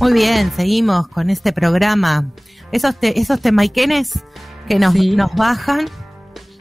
Muy bien, seguimos con este programa. Esos, te, esos temaiquenes que nos, Sí. nos bajan,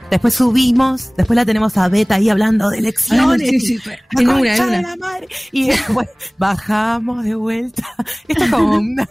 después subimos, después la tenemos a Beta ahí hablando de elecciones. Ah, sí, sí, La en una, en una. la madre. Y después bajamos de vuelta. Esto es como una-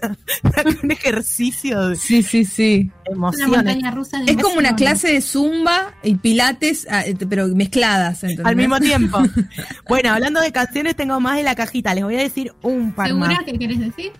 un ejercicio de Sí, sí, sí. Una emociones. montaña rusa de Es como una clase de zumba y pilates, ah, pero mezcladas. ¿entendés? Al mismo tiempo. Bueno, hablando de canciones, tengo más de la cajita. Les voy a decir un par más. ¿Segura que querés decir?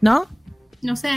¿No? No sé.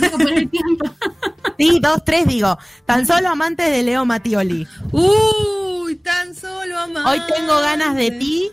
Tengo por el tiempo. Sí, dos, tres, digo. Tan solo amantes de Leo Mattioli. Uy, tan solo amar. Hoy tengo ganas de ti.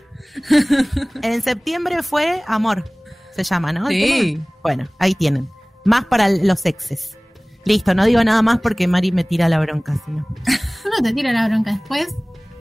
En septiembre fue Amor, se llama, ¿no? Sí. Bueno, ahí tienen. Más para los exes. Listo, no digo nada más porque Mari me tira la bronca, si no. Yo no te tiro la bronca después.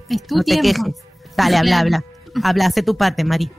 Es tu No te tiempo. quejes. Dale, habla, habla. Habla, hace tu parte, Mari.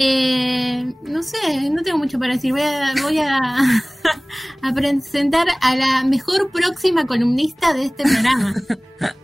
Eh, no sé, no tengo mucho para decir. Voy a, voy a, a presentar a la mejor próxima columnista de este programa.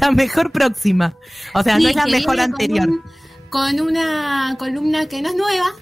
La mejor próxima. O sea, no Sí, es la mejor anterior. Con, un- con una columna que no es nueva,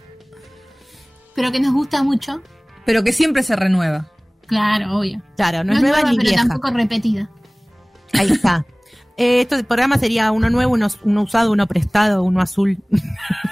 pero que nos gusta mucho. Pero que siempre se renueva. Claro, obvio. Claro, no, es nueva ni pero vieja. tampoco repetida. Ahí está. Eh, este programa sería uno nuevo, uno, uno usado, uno prestado, uno azul.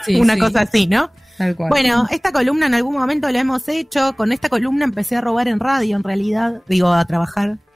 Sí, Una sí, cosa así, ¿no? Tal cual. Bueno, esta columna en algún momento la hemos hecho. Con esta columna empecé a robar en radio, en realidad. Digo, a trabajar.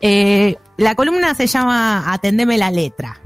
Eh, la columna se llama Atendeme la letra.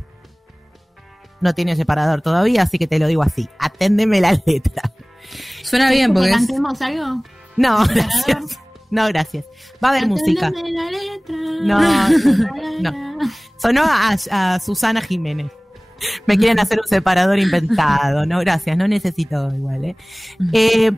No tiene separador todavía, así que te lo digo así. Aténdeme la letra. Suena bien ¿Que porque es, algo? No, gracias. No, gracias. Va a haber música. No, no. Sonó a, a Susana Jiménez. Me quieren hacer un separador inventado. No, gracias, no necesito igual. ¿eh? Eh,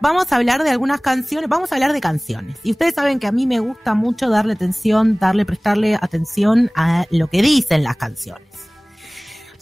vamos a hablar de algunas canciones, vamos a hablar de canciones. Y ustedes saben que a mí me gusta mucho darle atención, darle, prestarle atención a lo que dicen las canciones.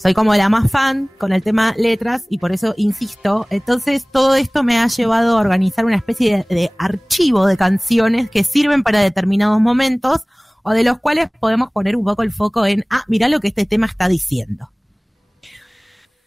Soy como la más fan con el tema letras y por eso insisto. Entonces todo esto me ha llevado a organizar una especie de, de archivo de canciones que sirven para determinados momentos o de los cuales podemos poner un poco el foco en, ah, mirá lo que este tema está diciendo.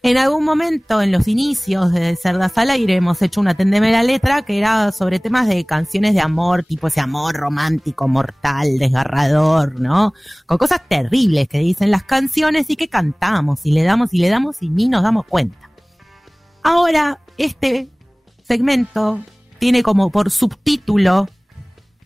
En algún momento, en los inicios de Cerdas al Aire, hemos hecho una Tendeme la Letra que era sobre temas de canciones de amor, tipo ese amor romántico, mortal, desgarrador, ¿no? Con cosas terribles que dicen las canciones y que cantamos y le damos y le damos y ni nos damos cuenta. Ahora, este segmento tiene como por subtítulo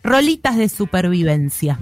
Rolitas de supervivencia.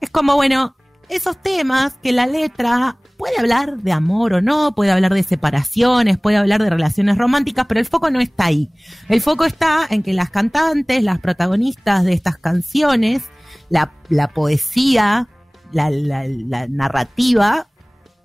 Es como, bueno, esos temas que la letra puede hablar de amor o no, puede hablar de separaciones, puede hablar de relaciones románticas, pero el foco no está ahí. El foco está en que las cantantes, las protagonistas de estas canciones, la, poesía, la, la narrativa,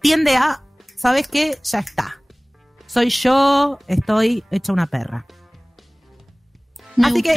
tiende a, ¿sabes qué? Ya está. Soy yo, estoy hecha una perra. Así que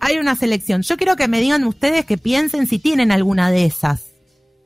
hay una selección. Yo quiero que me digan ustedes que piensen si tienen alguna de esas.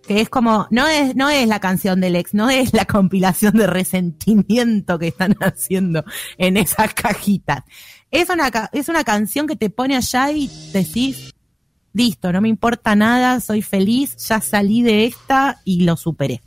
Que es como, no es, no es la canción del ex, no es la compilación de resentimiento que están haciendo en esas cajitas. Es una, es una canción que te pone allá y decís, listo, no me importa nada, soy feliz, ya salí de esta y lo superé.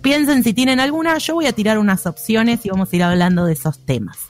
Piensen si tienen alguna, yo voy a tirar unas opciones y vamos a ir hablando de esos temas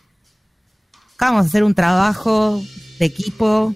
vamos a hacer un trabajo de equipo.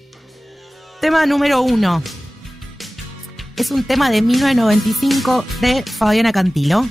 Tema número uno. Es un tema de 1995 de Fabiana Cantilo.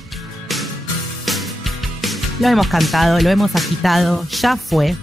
Lo hemos cantado, lo hemos agitado, ya fue.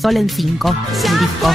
Sol en 5, el disco.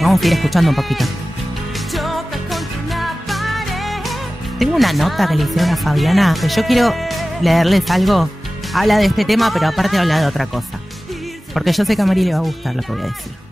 Vamos a ir escuchando un poquito. Tengo una nota que le hicieron a Fabiana, que yo quiero leerles algo. Habla de este tema, pero aparte habla de otra cosa. Porque yo sé que a María le va a gustar lo que voy a decir.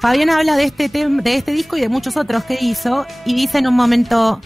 Fabiana habla de este, de este disco y de muchos otros que hizo y dice en un momento,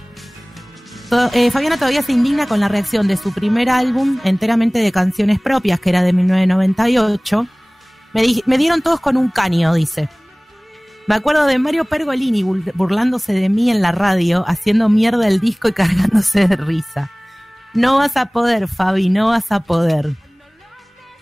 eh, Fabiana todavía se indigna con la reacción de su primer álbum enteramente de canciones propias, que era de 1998. Me, me dieron todos con un caño, dice. Me acuerdo de Mario Pergolini burlándose de mí en la radio, haciendo mierda el disco y cargándose de risa. No vas a poder, Fabi, no vas a poder.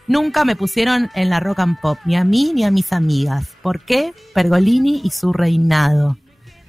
Nunca me pusieron en la rock and pop, ni a mí ni a mis amigas. ¿Por qué? Pergolini y su reinado.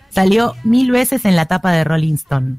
Salió mil veces en la tapa de Rolling Stone.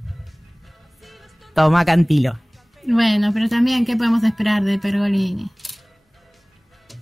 Toma Cantilo. Bueno, pero también, ¿qué podemos esperar de Pergolini?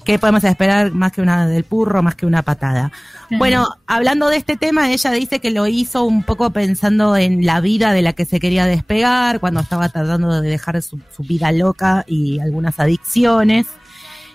¿Qué podemos esperar más que una del purro, más que una patada? Bueno, hablando de este tema, ella dice que lo hizo un poco pensando en la vida de la que se quería despegar, cuando estaba tratando de dejar su, vida loca y algunas adicciones.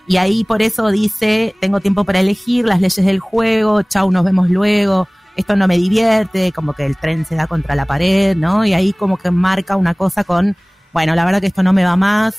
Y ahí por eso dice, tengo tiempo para elegir las leyes del juego, chau, nos vemos luego, esto no me divierte, como que el tren se da contra la pared, ¿no? Y ahí como que marca una cosa con, bueno, la verdad que esto no me va más,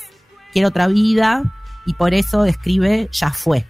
quiero otra vida y por eso escribe ya fue.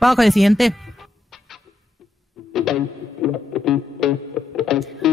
Vamos con el siguiente.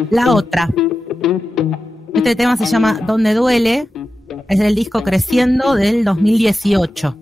La otra. Este tema se llama Donde duele. Es del disco Creciendo del 2018.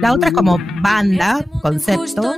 La otra es como banda, concepto.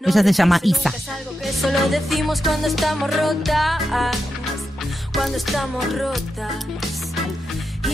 Ella se llama Isa. solo decimos cuando estamos rotas. Cuando estamos rotas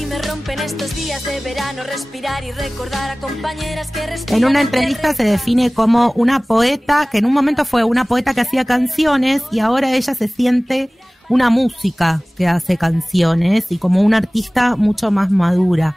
me rompen estos días de verano respirar y recordar a compañeras que En una entrevista se define como una poeta que en un momento fue una poeta que hacía canciones y ahora ella se siente una música que hace canciones y como una artista mucho más madura.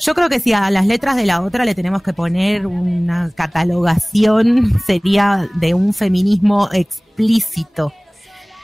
Yo creo que si a las letras de la otra le tenemos que poner una catalogación, sería de un feminismo explícito.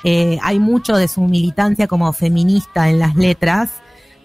Eh, hay mucho de su militancia como feminista en las letras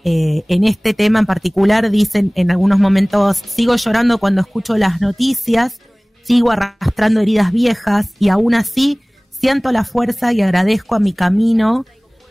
eh, en este tema en particular dicen en algunos momentos, sigo llorando cuando escucho las noticias, sigo arrastrando heridas viejas y aún así siento la fuerza y agradezco a mi camino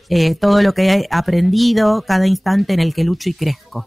eh, todo lo que he aprendido, cada instante en el que lucho y crezco.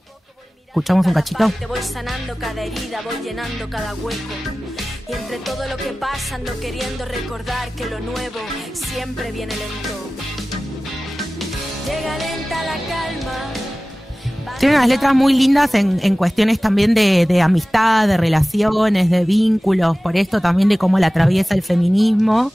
Escuchamos un cachito. Te voy sanando cada herida, voy llenando cada hueco. Y entre todo lo que pasa ando queriendo recordar que lo nuevo siempre viene lento. Llega lenta la calma tiene unas letras muy lindas en, en cuestiones también de, de, amistad, de relaciones, de vínculos, por esto también de cómo la atraviesa el feminismo.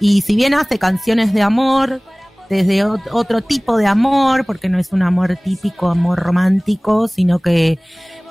Y si bien hace canciones de amor, desde otro tipo de amor, porque no es un amor típico, amor romántico, sino que,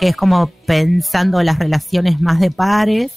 es como pensando las relaciones más de pares.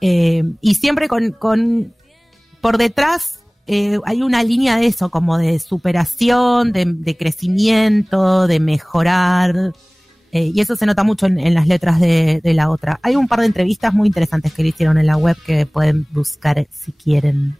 Eh, y siempre con, con por detrás eh, hay una línea de eso, como de superación, de, crecimiento, de mejorar. Eh, y eso se nota mucho en, las letras de, la otra. Hay un par de entrevistas muy interesantes que le hicieron en la web que pueden buscar si quieren.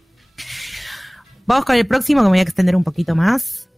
Vamos con el próximo que me voy a extender un poquito más.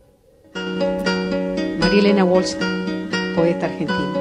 María Elena Walsh, poeta argentina.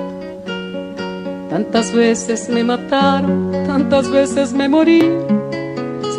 Tantas veces me mataron, tantas veces me morí.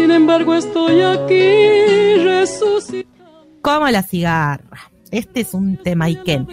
Sin embargo, estoy aquí resucitando. Como la cigarra. Este es un tema Iken.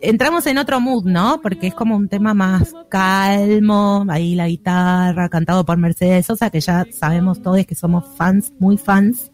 Entramos en otro mood, ¿no? Porque es como un tema más calmo, ahí la guitarra, cantado por Mercedes Sosa, que ya sabemos todos que somos fans, muy fans.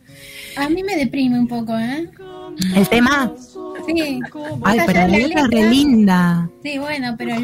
A mí me deprime un poco, ¿eh? ¿El tema? Sí. Ay, pero la letra es re linda. Sí, bueno, pero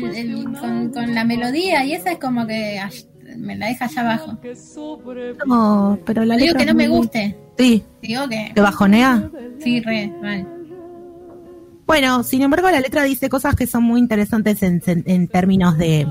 con, la melodía y esa es como que me la deja allá abajo. No, pero la Digo que no me guste. Sí. Digo que... ¿Te bajonea? Sí, re, vale. Bueno, sin embargo, la letra dice cosas que son muy interesantes en términos de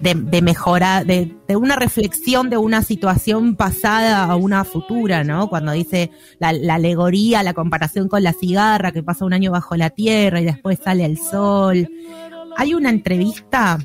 de, de, de, una reflexión de una situación pasada a una futura, ¿no? Cuando dice la, la, alegoría, la comparación con la cigarra que pasa un año bajo la tierra y después sale el sol. Hay una entrevista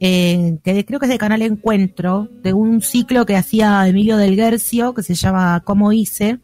eh, que creo que es de Canal Encuentro, de un ciclo que hacía Emilio del Guercio, que se llama Cómo hice,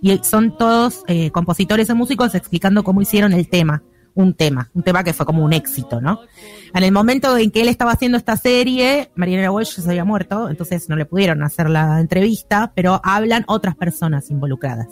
y son todos eh, compositores y músicos explicando cómo hicieron el tema un tema, un tema que fue como un éxito, ¿no? En el momento en que él estaba haciendo esta serie, Mariana Walsh se había muerto, entonces no le pudieron hacer la entrevista, pero hablan otras personas involucradas.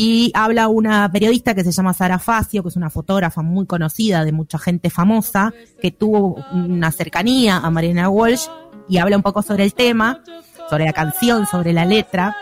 Y habla una periodista que se llama Sara Facio, que es una fotógrafa muy conocida de mucha gente famosa, que tuvo una cercanía a Mariana Walsh y habla un poco sobre el tema, sobre la canción, sobre la letra.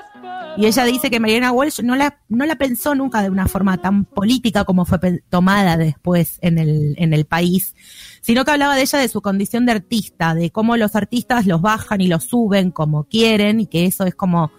Y ella dice que Mariana Walsh no la, no la pensó nunca de una forma tan política como fue tomada después en el, en el país, sino que hablaba de ella de su condición de artista, de cómo los artistas los bajan y los suben como quieren y que eso es como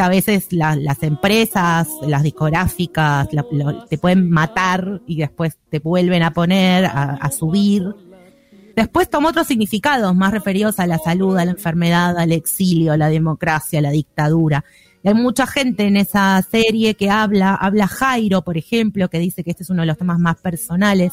a veces las empresas, las discográficas te pueden matar y después te vuelven a poner, a, subir. Después tomó otros significados más referidos a la salud, a la enfermedad, al exilio, a la democracia, a la dictadura. Hay mucha gente en esa serie que habla, habla Jairo, por ejemplo, que dice que este es uno de los temas más personales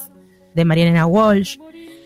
de Mariana Walsh.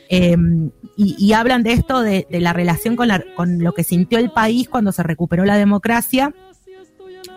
Em, y, hablan de esto, de, la relación con, con lo que sintió el país cuando se recuperó la democracia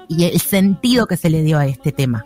y el sentido que se le dio a este tema.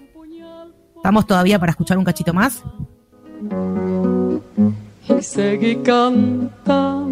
¿Estamos todavía para escuchar un cachito más? Y seguí cantando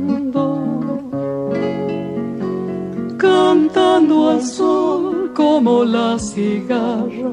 cantando al sol como la cigarra,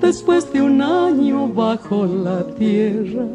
después de un año bajo la tierra.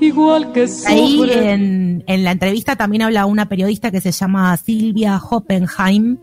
Igual que Ahí en, en la entrevista también habla una periodista que se llama Silvia Hoppenheim,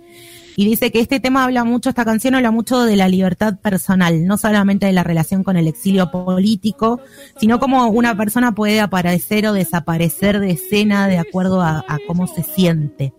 y dice que este tema habla mucho, esta canción habla mucho de la libertad personal, no solamente de la relación con el exilio político, sino como una persona puede aparecer o desaparecer de escena de acuerdo a cómo se siente.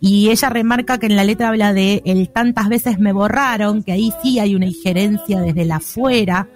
Y ella remarca que en la letra habla de el tantas veces me borraron, que ahí sí hay una injerencia desde la afuera,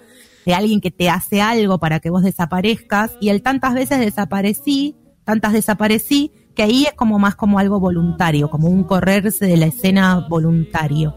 de alguien que te hace algo para que vos desaparezcas, y el tantas veces desaparecí, tantas desaparecí, que ahí es como más como algo voluntario, como un correrse de la escena voluntario.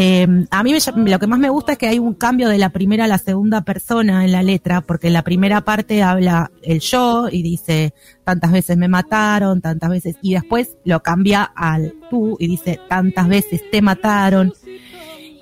Eh, a mí lo que más me gusta es que hay un cambio de la primera a la segunda persona en la letra, porque en la primera parte habla el yo y dice tantas veces me mataron, tantas veces, y después lo cambia al tú y dice tantas veces te mataron.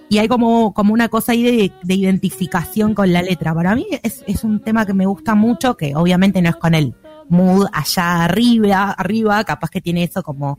Y hay como, como una cosa ahí de, de identificación con la letra. Para mí es, es un tema que me gusta mucho, que obviamente no es con el mood allá arriba, arriba, capaz que tiene eso como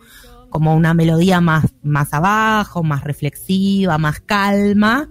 como una melodía más, más abajo, más reflexiva, más calma,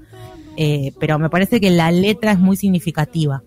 eh, pero me parece que la letra es muy significativa.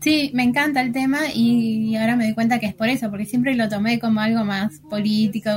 Sí, me encanta el tema y ahora me doy cuenta que es por eso, porque siempre lo tomé como algo más político,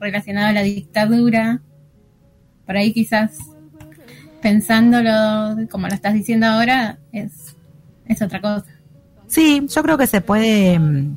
relacionado a la dictadura. Por ahí quizás pensándolo como lo estás diciendo ahora, es, es otra cosa. Sí, yo creo que se puede mm,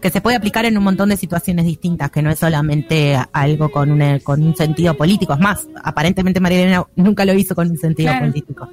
que se puede aplicar en un montón de situaciones distintas, que no es solamente algo con, una, con un sentido político. Es más, aparentemente María Elena nunca lo hizo con un sentido político.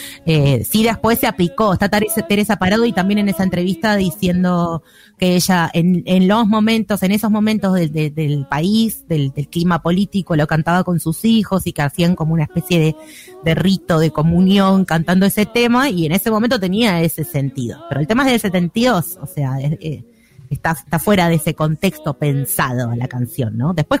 Eh, sí, después se aplicó. Está Teresa Parado y también en esa entrevista diciendo que ella en, en los momentos, en esos momentos del, del país, del, del, clima político, lo cantaba con sus hijos y que hacían como una especie de, de rito, de comunión, cantando ese tema y en ese momento tenía ese sentido. Pero el tema es de 72, o sea, es, está, está fuera de ese contexto pensado la canción, ¿no? Después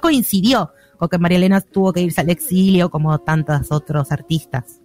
coincidió con que María Elena tuvo que irse al exilio como tantos otros artistas.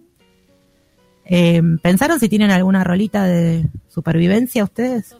Eh, ¿Pensaron si tienen alguna rolita de supervivencia ustedes?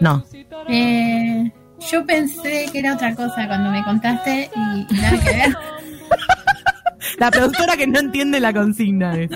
No. Eh, yo pensé que era otra cosa cuando me contaste y nada que ver. La productora que no entiende la consigna es.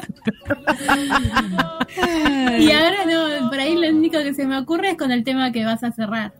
y ahora no, por ahí lo único que se me ocurre es con el tema que vas a cerrar.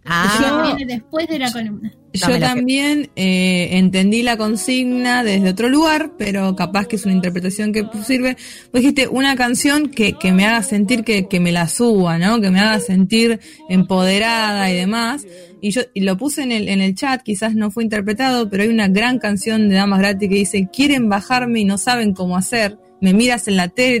Ah. viene después de la columna. Yo también eh, entendí la consigna desde otro lugar, pero capaz que es una interpretación que sirve. Vos dijiste una canción que, que me haga sentir que, que me la suba, ¿no? Que me haga sentir empoderada y demás. Y yo y lo puse en el, en el chat, quizás no fue interpretado, pero hay una gran canción de Damas Gratis que dice, quieren bajarme y no saben cómo hacer. Me miras en la tele,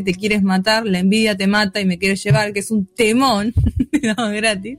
te quieres matar, la envidia te mata y me quieres llevar, que es un temón de Damas Gratis.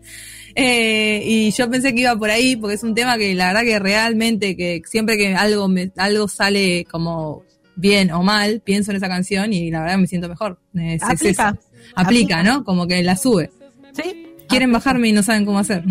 Eh, y yo pensé que iba por ahí, porque es un tema que la verdad que realmente, que siempre que algo, me, algo sale como bien o mal, pienso en esa canción y la verdad me siento mejor. aplica. aplica, ¿no? Como que la sube. Sí. Quieren bajarme y no saben cómo hacer.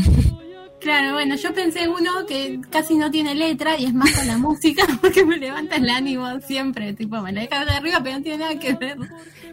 Claro, bueno, yo pensé uno que casi no tiene letra y es más con la música porque me levanta el ánimo siempre, tipo, me la deja de arriba pero no tiene nada que ver.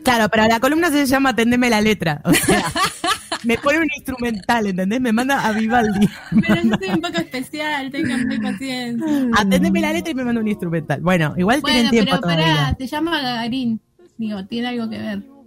Claro, pero la columna se llama Atendeme la letra, o sea, me pone un instrumental, ¿entendés? Me manda a Vivaldi. Pero yo soy un poco especial, tengan paciencia. Atendeme la letra y me manda un instrumental. Bueno, igual tienen tiempo pero todavía. Pará, se llama Gagarín, digo, tiene algo que ver.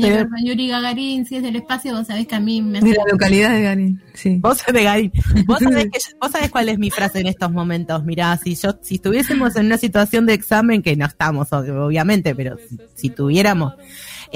Señor Yuri Gagarin, si es del espacio, vos sabés que a mí me... De la localidad de Garín, sí. Vos de Garín. ¿Vos sabés, que, vos sabés cuál es mi frase en estos momentos. Mirá, si yo, si estuviésemos en una situación de examen, que no estamos, obviamente, pero si, tuviéramos,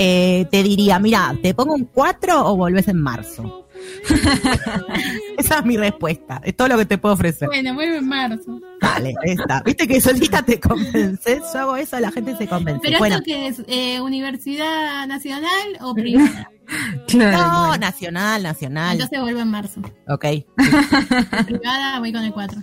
eh, te diría, mira, ¿te pongo un 4 o volvés en marzo? Esa es mi respuesta. Es todo lo que te puedo ofrecer. Bueno, vuelve en marzo. Vale, está. Viste que solita te convences. Yo hago eso, la gente se convence. ¿Pero esto que es? Eh, ¿Universidad nacional o privada? no, nacional, nacional. Entonces vuelvo en marzo. Ok. privada voy con el 4.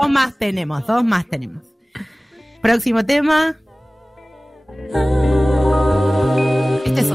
dos más tenemos, dos más tenemos. Próximo tema.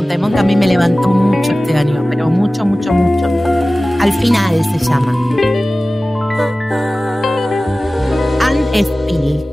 A mí me levantó mucho este año, pero mucho, mucho, mucho. Al final se llama. Anne Spill.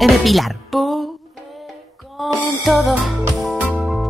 Es de Pilar. Con todo,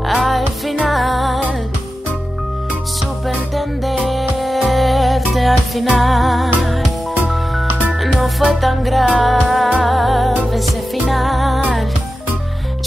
al final, supe entenderte al final. No fue tan grave ese final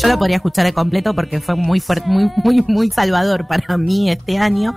yo lo podría escuchar de completo porque fue muy fuerte, muy, muy, muy salvador para mí este año.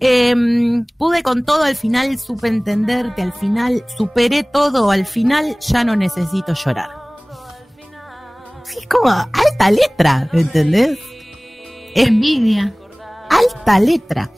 Em, pude con todo, al final supe entenderte, al final superé todo, al final ya no necesito llorar. Es como alta letra, ¿entendés? Envidia. Alta letra.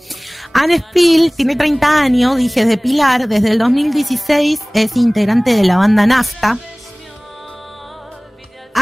Anne Spill tiene 30 años, dije de Pilar, desde el 2016 es integrante de la banda Nafta,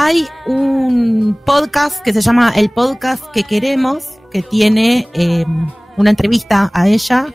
hay un podcast que se llama El Podcast que Queremos, que tiene em, una entrevista a ella.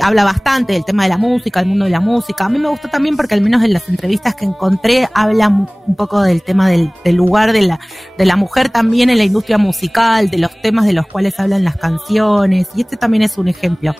Habla bastante del tema de la música, del mundo de la música. A mí me gustó también porque al menos en las entrevistas que encontré habla un poco del tema del, lugar de la, de la mujer también en la industria musical, de los temas de los cuales hablan las canciones. Y este también es un ejemplo.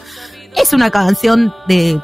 Es una canción de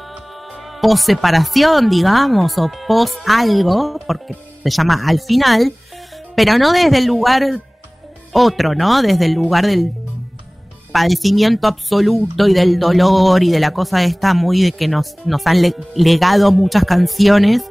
post separación, digamos, o post algo, porque se llama Al final, pero no desde el lugar otro, ¿no? Desde el lugar del padecimiento absoluto y del dolor y de la cosa esta muy de que nos, nos han legado muchas canciones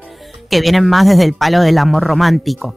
que vienen más desde el palo del amor romántico.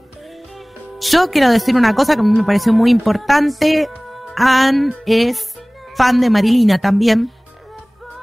Yo quiero decir una cosa que a mí me pareció muy importante. Anne es fan de Marilina también.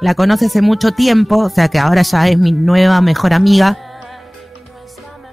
La conoce hace mucho tiempo, o sea que ahora ya es mi nueva mejor amiga.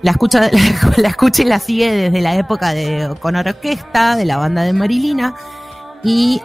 La escucha, la escucha y la sigue desde la época de con orquesta, de la banda de Marilina. Y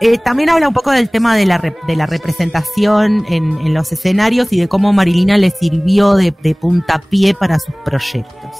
eh, también habla un poco del tema de la, de la representación en, en, los escenarios y de cómo Marilina le sirvió de, de puntapié para sus proyectos.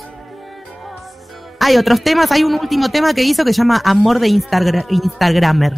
Hay otros temas, hay un último tema que hizo que se llama Amor de Instagra Instagramer.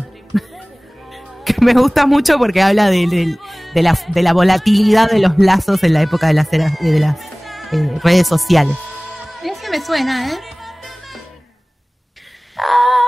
que me gusta mucho porque habla de, de, la, de la volatilidad de los lazos en la época de las, de las eh, redes sociales. Ese me suena, ¿eh?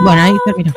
Bueno, ahí terminó.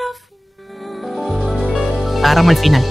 Agarramos el final.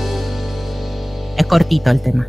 Es cortito el tema.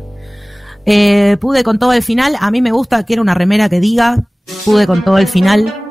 Eh, pude con todo el final. A mí me gusta, quiero una remera que diga. Pude con todo el final.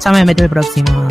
Ya me meto el próximo.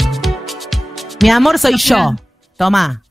Mi amor soy yo. Toma.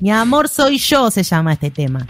Mi amor soy yo se llama este tema.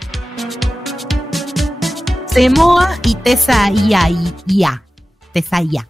Semoa y Tesa Ia. Ia. Tesa Ia.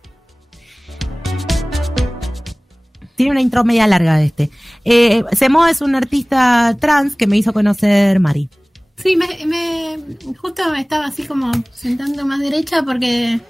Tiene una intro media larga de este. Eh, Semoa es un artista trans que me hizo conocer Mari. Sí, me, me, justo me estaba así como sentando más derecha porque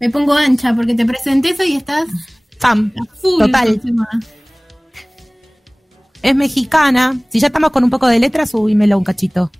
me pongo ancha, porque te presenté eso y estás Sam, full total. Es mexicana. Si ya estamos con un poco de letra, subímelo un cachito.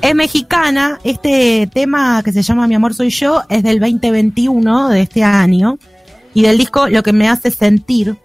Es mexicana. Este tema que se llama Mi amor soy yo es del 2021 de este año. Y del disco Lo que me hace sentir.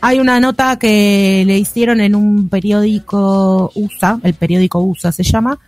Hay una nota que le hicieron en un periódico USA, el periódico USA se llama,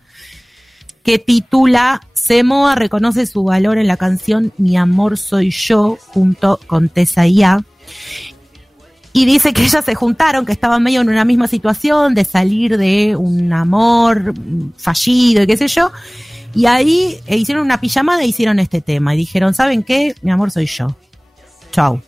que titula Semoa reconoce su valor en la canción Mi amor soy yo junto con Tessa Ia. Y dice que ellas se juntaron, que estaban medio en una misma situación de salir de un amor fallido y qué sé yo. Y ahí eh, hicieron una pijamada e hicieron este tema. Y dijeron, ¿saben qué? Mi amor soy yo. Chau.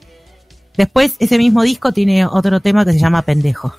Después, ese mismo disco tiene otro tema que se llama Pendejo.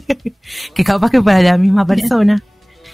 que capaz que para la misma persona.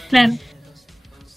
Claro.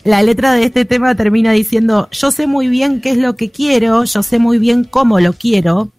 La letra de este tema termina diciendo, yo sé muy bien qué es lo que quiero, yo sé muy bien cómo lo quiero.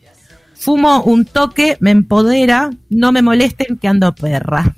Fumo un toque, me empodera, no me molesten que ando perra.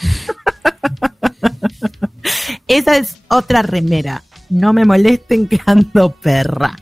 Esa es otra remera. No me molesten que ando perra.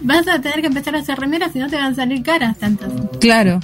Vas a tener que empezar a hacer remeras si no te van a salir caras tantas. Claro.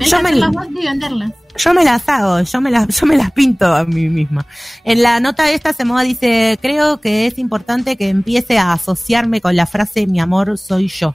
Yo me- y venderlas. Yo me las hago, yo me las, yo me las pinto a mí misma. En la nota de esta Semoa dice, creo que es importante que empiece a asociarme con la frase mi amor soy yo.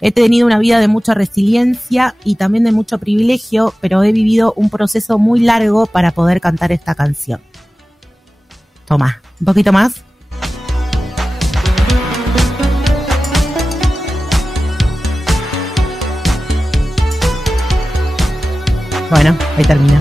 He tenido una vida de mucha resiliencia y también de mucho privilegio, pero he vivido un proceso muy largo para poder cantar esta canción. Toma, un poquito más. Bueno, ahí termina.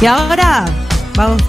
Y ahora vamos,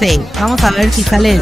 sí, vamos a ver si sale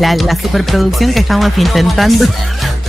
la, la superproducción que estamos intentando.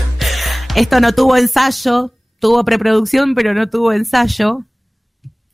Esto no tuvo ensayo, tuvo preproducción, pero no tuvo ensayo.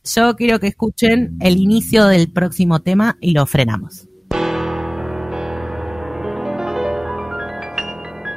Yo quiero que escuchen el inicio del próximo tema y lo frenamos.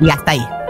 Y hasta ahí.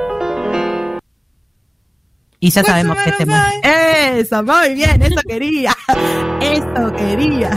Y ya sabemos que tema. Eso, muy bien, eso quería. Eso quería.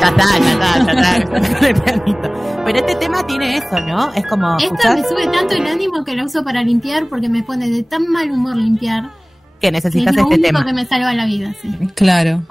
Ya está, ya está, ya está. Con el pianito. Pero este tema tiene eso, ¿no? Es como. Esta escuchar me sube tanto el ánimo que la uso para limpiar porque me pone de tan mal humor limpiar. que que necesitas es lo este único tema. que me salva la vida, sí. Claro.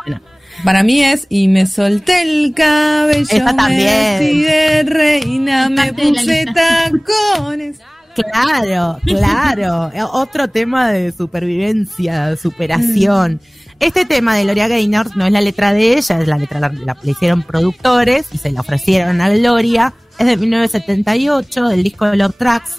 Para mí es y me solté el cabello, Esa me también. vestí de reina, me puse tacones. Claro, claro. Otro tema de supervivencia, superación. Este tema de Gloria Gaynor no es la letra de ella, es la letra la, la- le hicieron productores y se la ofrecieron a Gloria. Es de 1978, del disco de Love Tracks.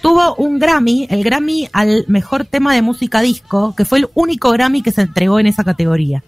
Tuvo un Grammy, el Grammy al mejor tema de música disco, que fue el único Grammy que se entregó en esa categoría.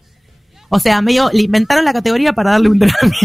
O sea, medio le inventaron la categoría para darle un Grammy.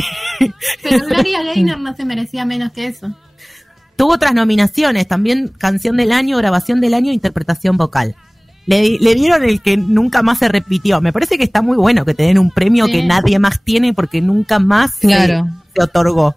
Pero Gloria Gaynor no se merecía menos que eso. Tuvo otras nominaciones, también canción del año, grabación del año, interpretación vocal. Le, le dieron el que nunca más se repitió. Me parece que está muy bueno que te den un premio Sí. que nadie más tiene porque nunca más se- Claro. se, otorgó.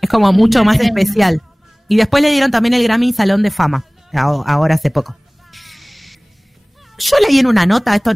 Es como mucho más especial. Y después le dieron también el Grammy Salón de Fama, ahora hace poco. Yo leí en una nota, esto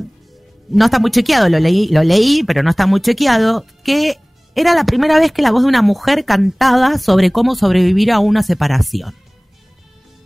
no está muy chequeado, lo leí, lo leí, pero no está muy chequeado, que era la primera vez que la voz de una mujer cantaba sobre cómo sobrevivir a una separación.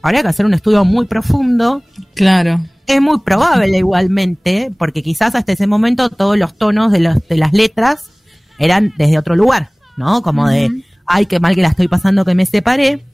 Habría que hacer un estudio muy profundo. Claro. Es muy probable igualmente, porque quizás hasta ese momento todos los tonos de, los, de las letras eran desde otro lugar, ¿no? Como de, ay, qué mal que la estoy pasando que me separé.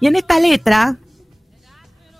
Y en esta letra,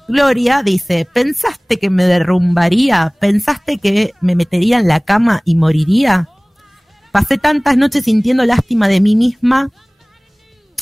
Gloria dice, ¿pensaste que me derrumbaría? ¿Pensaste que me metería en la cama y moriría? Pasé tantas noches sintiendo lástima de mí misma.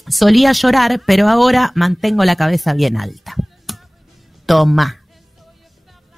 Solía llorar, pero ahora mantengo la cabeza bien alta. Toma.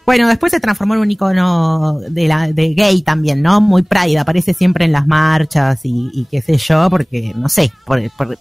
Bueno, después se transformó en un icono de, la, de gay también, ¿no? Muy pride, aparece siempre en las marchas y, y qué sé yo, porque, no sé, por,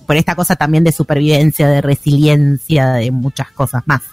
esta cosa también de supervivencia, de resiliencia, de muchas cosas más.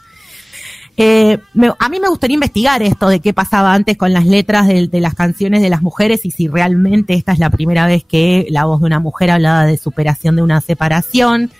Eh, me- a mí me gustaría investigar esto de qué pasaba antes con las letras de, las canciones de las mujeres y si realmente esta es la primera vez que la voz de una mujer hablaba de superación de una separación.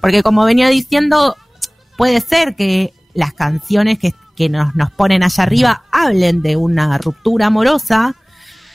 Porque como venía diciendo, puede ser que las canciones que, nos, nos ponen allá arriba hablen de una ruptura amorosa,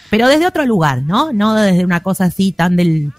pero desde otro lugar, ¿no? No desde una cosa así tan del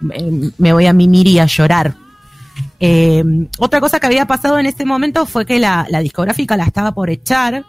me, me voy a mimir y a llorar. Eh, otra cosa que había pasado en ese momento fue que la, discográfica la estaba por echar.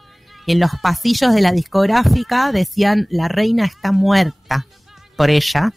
En los pasillos de la discográfica decían la reina está muerta por ella.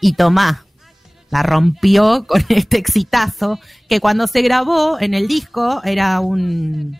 Y Tomá la rompió con este exitazo que cuando se grabó en el disco era un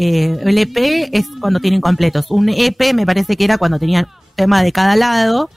eh, el EP es cuando tienen completos. Un EP me parece que era cuando tenían tema de cada lado.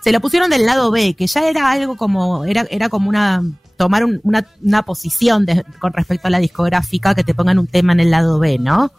Se lo pusieron del lado B, que ya era algo como, era, era como una, tomar un- una, una posición con respecto a la discográfica, que te pongan un tema en el lado B, ¿no?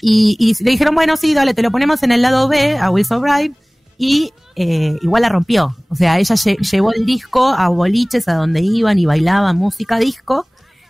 Y, le dijeron, bueno, sí, dale, te lo ponemos en el lado B, a Will Survive, y eh, igual la rompió. O sea, ella lle- llevó el disco a boliches a donde iban y bailaban música disco,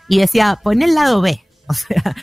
y decía, pon el lado B. O sea,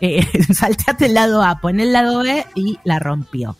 eh, salteate el lado A, pon el lado B y la rompió.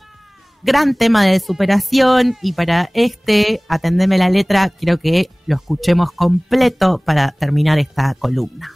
Gran tema de superación y para este, atendeme la letra, quiero que lo escuchemos completo para terminar esta columna.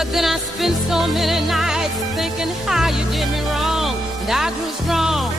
But then I spent so many nights thinking how you did me wrong. And I grew strong.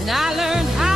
And I learned how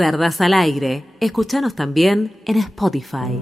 Cerdas al aire. Escúchanos también en Spotify.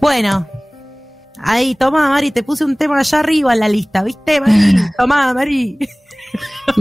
Bueno, ahí, toma, Mari, te puse un tema allá arriba en la lista, ¿viste, Mari? Tomá, Mari.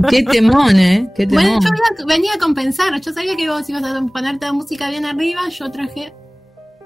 Qué temón, ¿eh? Qué temón. Bueno, yo iba- venía a compensar. Yo sabía que vos ibas a poner toda música bien arriba. Yo traje.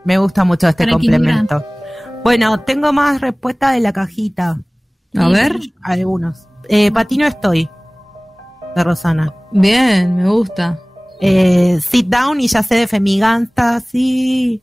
Me gusta mucho este complemento. Bueno, tengo más respuestas de la cajita. A ver. Algunos. Eh, Patino estoy. De Rosana. Bien, me gusta. Eh, sit down y ya sé de Femiganta, sí.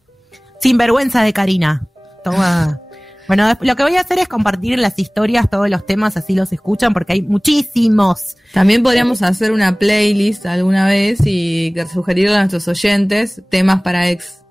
Sin vergüenza de Karina. Toma. Bueno, lo que voy a hacer es compartir las historias, todos los temas, así los escuchan, porque hay muchísimos. También podríamos hacer una playlist alguna vez y sugerirle a nuestros oyentes temas para ex.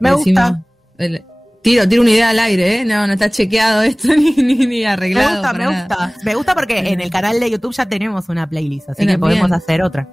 Me Decimos- gusta. el- tiro, tiro una idea al aire, ¿eh? No, no está chequeado esto ni, ni, ni Me arreglado. gusta, me nada. gusta. Me gusta porque en el canal de YouTube ya tenemos una playlist, así que podemos hacer otra.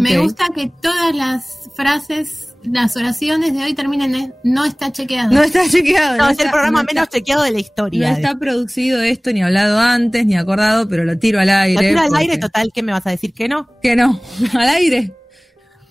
Me gusta que todas las frases, las oraciones de hoy terminen en no está chequeado. No está chequeado. No, es está- el programa no está- menos chequeado de la No historia. está producido esto, ni hablado antes, ni acordado, pero lo tiro al aire. Lo tiro al porque- aire, total, ¿qué me vas a decir que no? Que no, al aire.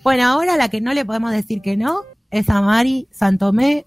Bueno, ahora la que no le podemos decir que no es a Mari Santomé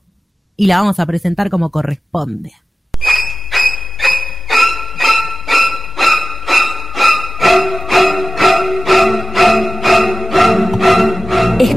y la vamos a presentar como corresponde.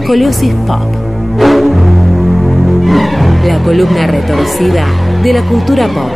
Escoliosis Pop. La columna retorcida de la cultura pop.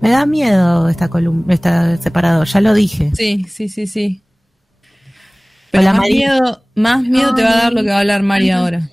Me da miedo esta columna, esta separador, ya lo dije. Sí, sí, sí, sí. Pero Hola, más Mari. miedo, más miedo te va a dar lo que va a hablar Mari ahora.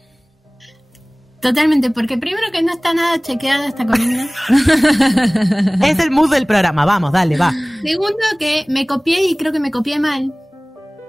Totalmente, porque primero que no está nada chequeada esta columna. Es el mood del programa, vamos, dale, va. Segundo que me copié y creo que me copié mal.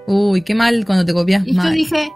Uy, qué mal cuando te copias Y yo mal. dije,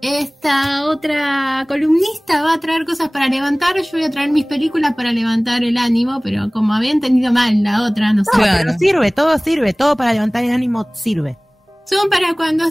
esta otra columnista va a traer cosas para levantar, yo voy a traer mis películas para levantar el ánimo, pero como había entendido mal la otra, no sé. No, Claro. pero sirve, todo sirve, todo para levantar el ánimo sirve. Son para cuando,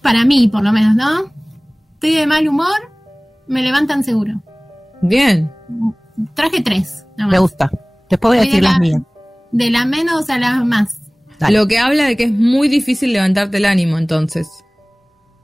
para mí por lo menos, ¿no? Estoy de mal humor, me levantan seguro. Bien. Traje tres, nada Me gusta. Después voy a de decir las la- mías. De la menos a la más. Dale. Lo que habla de que es muy difícil levantarte el ánimo, entonces.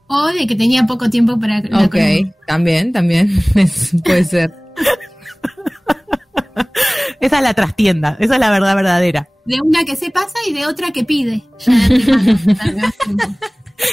O de que tenía poco tiempo para la Ok, columna. también, también. Es- puede ser. Esa es la trastienda, esa es la verdad verdadera. De una que se pasa y de otra que pide. Ya antemano.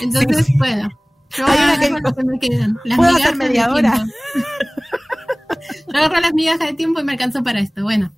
Entonces puedo. Yo Hay una que agarro dijo, lo que me quedan. Las "¿Puedo hacer media de hora?" agarro las migajas de tiempo y me alcanzó para esto. Bueno,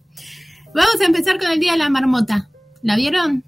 vamos a empezar con el Día de la Marmota. ¿La vieron?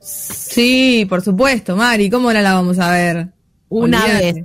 Sí, por supuesto, Mari. ¿Cómo no la vamos a ver? Una Olvídate. vez,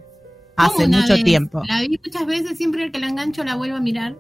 hace ¿Cómo una mucho vez? tiempo. La vi muchas veces, siempre que la engancho la vuelvo a mirar.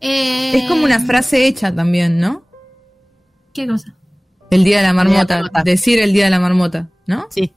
Eh, Es como una frase hecha también, ¿no? ¿Qué cosa? El día de la marmota. Decir el día de la marmota, ¿no? Sí,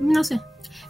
No sé.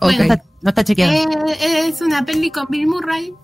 Bueno, está, no está chequeado. Eh, es una peli con Bill Murray.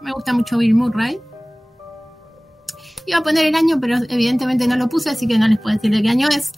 Me gusta mucho Bill Murray. Iba a poner el año, pero evidentemente no lo puse, así que no les puedo decir de qué año es.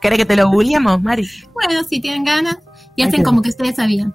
¿Querés que te lo googleemos, Mari? bueno, si tienen ganas y hacen como que ustedes sabían.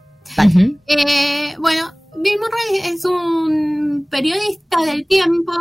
Eh, bueno, Bill Murray es un periodista del tiempo.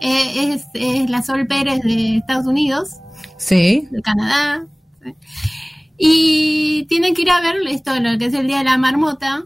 Eh, es, es la Sol Pérez de Estados Unidos. Sí. de Canadá. Y tienen que ir a ver esto, lo que es el Día de la Marmota,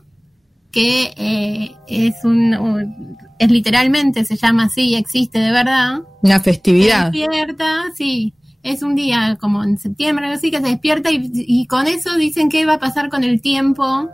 que eh, es un, un- es literalmente, se llama así, existe de verdad. Una Se festividad. despierta, sí, es un día como en septiembre, algo así, que se despierta y, y con eso dicen qué va a pasar con el tiempo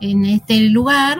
en este lugar.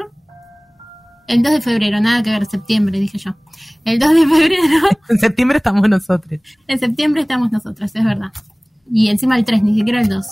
El 2 de febrero, nada que ver, septiembre, dije yo. El 2 de febrero En septiembre estamos nosotros. en septiembre estamos nosotros, es verdad. Y encima el 3, ni siquiera el 2.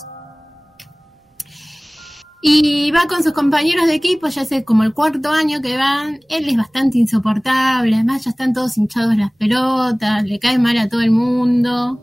Y va con sus compañeros de equipo, ya sé, como el cuarto año que van. Él es bastante insoportable, además ya están todos hinchados las pelotas, le cae mal a todo el mundo.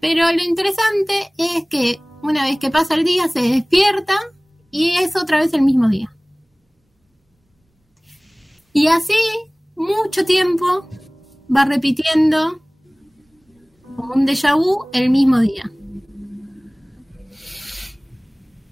Pero lo interesante es que una vez que pasa el día se despierta y es otra vez el mismo día. Y así, mucho tiempo, va repitiendo como un déjà vu el mismo día.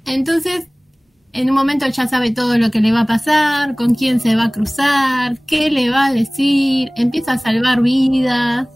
Entonces, en un momento ya sabe todo lo que le va a pasar, con quién se va a cruzar, qué le va a decir, empieza a salvar vidas,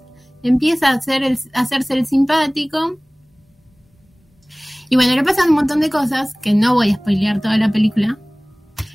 empieza a, hacer el- a hacerse el simpático. Y bueno, le pasan un montón de cosas que no voy a spoilear toda la película.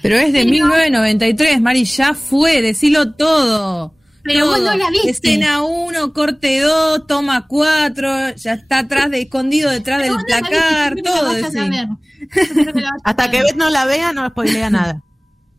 Pero es de Pero- 1993, Mari, ya fue, decilo todo. Pero vos no la viste. Escena 1, corte 2, toma 4, ya está atrás de, escondido detrás del no placar, todo. Hasta que. Beth no la vea, no spoilea nada.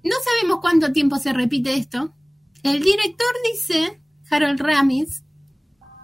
No sabemos cuánto tiempo se repite esto. El director dice, Harold Ramis,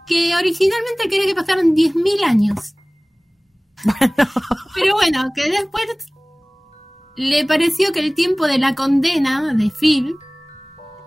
que originalmente quería que pasaran 10.000 años. Pero bueno, que después le pareció que el tiempo de la condena de Phil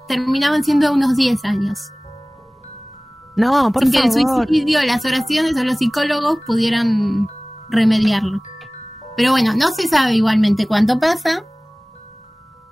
terminaban siendo unos 10 años. No, por Sin que el favor. suicidio, las oraciones o los psicólogos pudieran remediarlo. Pero bueno, no se sabe igualmente cuánto pasa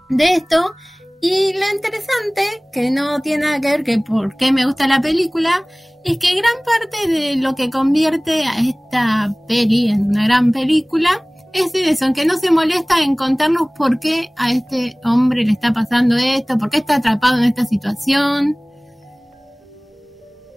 de esto. Y lo interesante, que no tiene nada que ver que por qué me gusta la película, es que gran parte de lo que convierte a esta peli en una gran película es eso, en que no se molesta en contarnos por qué a este hombre le está pasando esto, por qué está atrapado en esta situación.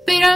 Pero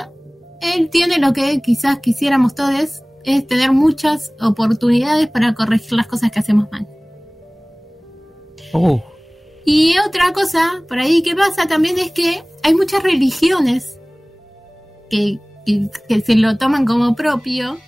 él tiene lo que quizás quisiéramos todos, es tener muchas oportunidades para corregir las cosas que hacemos mal. Uh, Y otra cosa por ahí que pasa también es que hay muchas religiones que, que- que se lo toman como propio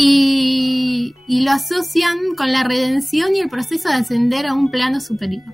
y, y lo asocian con la redención y el proceso de ascender a un plano superior.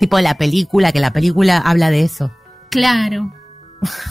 tipo la película, que la película habla de eso. Claro.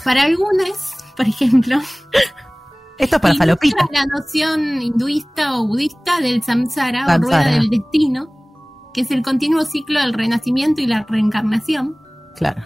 Para algunos, por ejemplo, Esto es para ilustra falopita. la noción hinduista o budista del samsara, o Samsara. rueda del destino, que es el continuo ciclo del renacimiento y la reencarnación. Claro.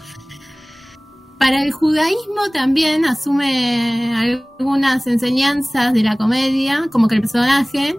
Para el judaísmo también asume algunas enseñanzas de la comedia, como que el personaje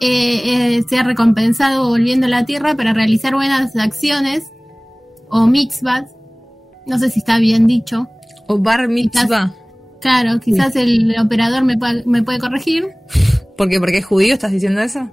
eh, eh, sea recompensado volviendo a la tierra para realizar buenas acciones o mitzvahs. No sé si está bien dicho. O bar mitzvah. Claro, quizás el operador me, pueda- me puede corregir. ¿Por qué? ¿Porque es judío? ¿Estás diciendo eso?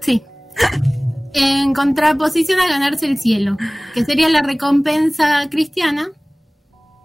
Sí. En contraposición a ganarse el cielo, que sería la recompensa cristiana,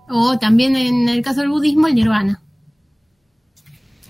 o también en el caso del budismo, el nirvana.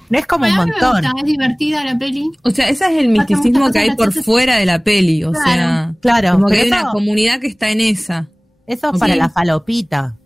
No es como un Bueno, montón. gusta, es divertida la peli. O sea, ese es el misticismo que hay por fuera de la peli. O Claro. sea, Claro, como que hay una comunidad que está en esa. Eso es para Sí. la falopita.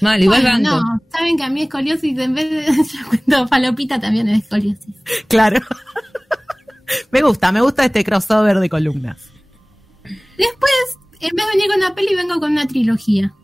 Mal, igual Bueno, banco. no, saben que a mí escoliosis, en vez de cuento falopita, también es escoliosis. Claro. me gusta, me gusta este crossover de columnas. Después, en vez de venir con una peli, vengo con una trilogía.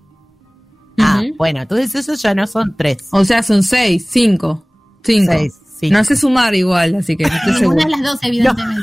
Ah, bueno, entonces esos ya no son tres. O sea, son seis, cinco. Cinco. Seis, cinco. No sé sumar igual, así que no estoy seguro. Ninguna de las dos, evidentemente.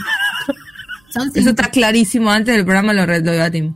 Son Eso está clarísimo. Antes del programa lo, lo debatimos.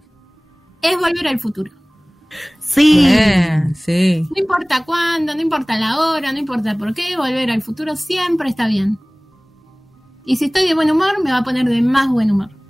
Es volver al futuro. Sí. Eh, sí. No importa cuándo, no importa la hora, no importa por qué, volver al futuro siempre está bien. Y si estoy de buen humor, me va a poner de más buen humor.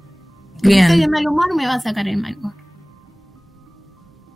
Si estoy de mal humor, me va a sacar el mal humor.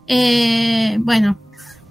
Eh, bueno,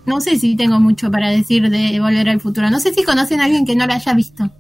no sé si tengo mucho para decir de volver al futuro. No sé si conocen a alguien que no la haya visto.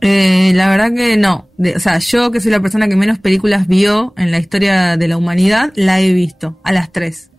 Eh, la verdad que no. De- o sea, yo que soy la persona que menos películas vio en la historia de la humanidad, la he visto. A las tres.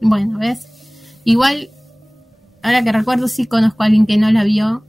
Bueno, ¿ves? Igual, ahora que recuerdo, sí conozco a alguien que no la vio.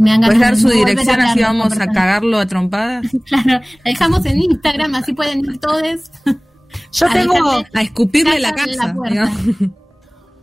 Me han ¿Puedes dar su dirección hablar así vamos a cagarlo a trompadas? Claro, la dejamos en Instagram, así pueden ir todos. Yo A tengo, A escupirle la casa.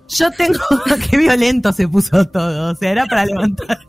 yo tengo, qué violento se puso todo. O sea, era para levantar.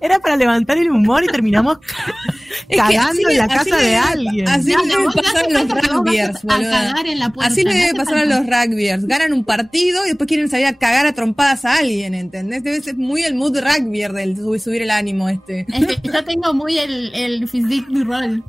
Era para levantar el humor y terminamos Es que cagando así en la casa de alguien. Así le debe pasar a los rugbyers, vayas a boluda. cagar en la puerta, Así le debe pasar a los rugbyers. Ganan un partido y después quieren salir a cagar a trompadas a alguien, ¿entendés? Debe ser muy el mood rugbyer del sub- subir el ánimo este. Es que yo tengo muy el, el physique du rol.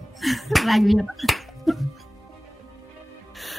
Rugby.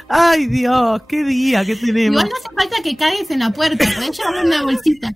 Ay, Dios, qué día que tenemos. Igual no hace falta que cagues en la puerta, podés llevar una bolsita.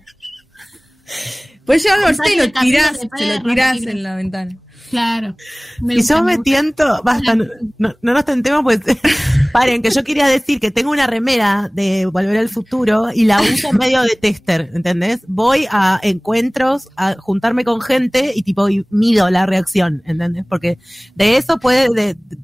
Puedes llevarlo al y lo tirás, se lo tirás en la ventana. Claro. Me Y gusta, yo me tiento, basta, no, no, no nos tentemos, pues, paren, que yo quería decir que tengo una remera de Volver al Futuro y la uso en medio de tester, ¿entendés? Voy a encuentros, a juntarme con gente y tipo, y mido la reacción, ¿entendés? Porque de eso puede de- de-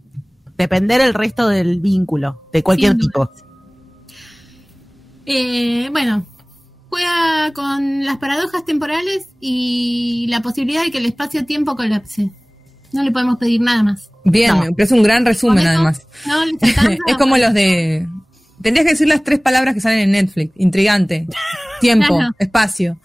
depender el resto del vínculo, de cualquier tipo. Eh, bueno, juega con las paradojas temporales y la posibilidad de que el espacio-tiempo colapse. No le podemos pedir nada más. Bien, No. me parece un gran resumen eso, además. No es como los de... Tendrías que decir las tres palabras que salen en Netflix. Intrigante. Tiempo. Claro. espacio.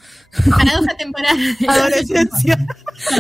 Paradoja temporal. Adolescencia.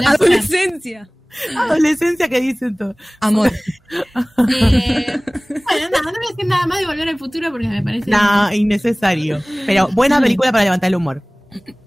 Adolescencia. Adolescencia que dicen todo. Amor. Eh, bueno, nada, no voy a decir nada más de volver al futuro porque me parece. No, innecesario. Pero buena película para levantar el humor.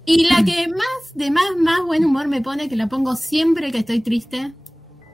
Y la que más, de más, más buen humor me pone, que la pongo siempre que estoy triste.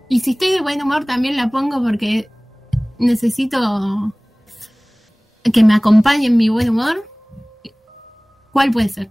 Y si estoy de buen humor también la pongo porque necesito que me acompañe en mi buen humor. ¿Cuál puede ser?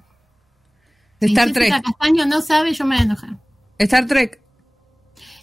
Star si Trek. Castaño no sabe, yo me voy a enojar. Star Trek.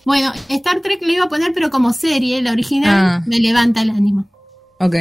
Bueno, Star Trek le iba a poner, pero como serie, la original, Ah. me levanta el ánimo. Ok.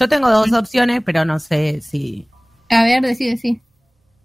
Yo tengo dos opciones, pero no sé si A ver, decide, sí.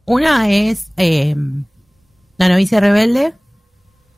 Una es eh, La novicia rebelde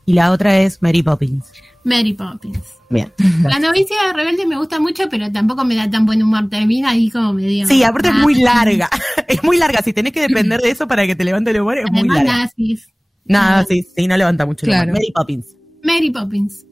y la otra es Mary Poppins. Mary Poppins. Bien. La novicia rebelde me gusta mucho, pero tampoco me da tan buen humor. Termina ahí como medio. Sí, aparte es muy Ah, larga. Es muy larga. Si tenés que depender de eso para que te levante el humor, es muy larga. nazis. Nada, sí, sí, no levanta mucho el humor. Mary Poppins. Mary Poppins.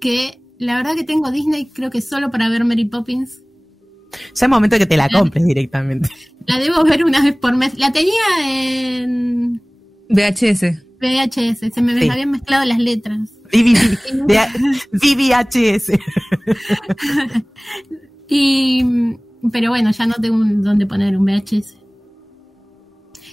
Que la verdad que tengo Disney, creo que solo para ver Mary Poppins. Ya es momento de que te la compres directamente. La debo ver una vez por mes. La tenía en VHS. VHS, se me Sí. habían mezclado las letras. VVHS. Y, pero bueno, ya no tengo un- dónde poner un VHS.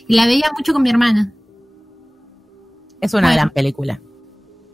Y la veía mucho con mi hermana. Es una Bueno. gran película.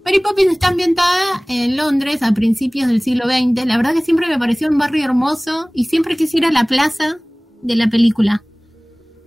Mary Poppins está ambientada en Londres a principios del siglo XX. La verdad que siempre me pareció un barrio hermoso y siempre quise ir a la plaza de la película.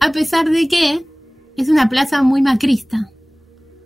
A pesar de que es una plaza muy macrista.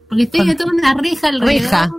Porque tiene toda una reja alrededor. Reja.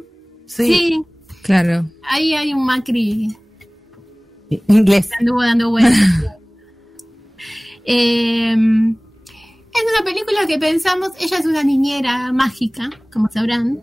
Sí. Sí, Claro. ahí hay un Macri Inglés. anduvo dando vueltas. Eh, es una película que pensamos, ella es una niñera mágica, como sabrán.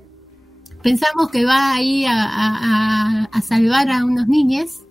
Pensamos que va ahí a, a- a- salvar a unos niños,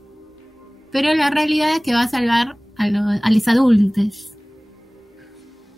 pero la realidad es que va a salvar a, lo- a los adultos.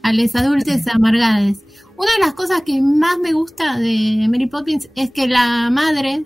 A los adultos amargados. Una de las cosas que más me gusta de Mary Poppins es que la madre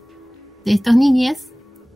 de estos niños,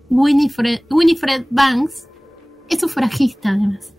Winifred, Winifred Banks, es sufragista además.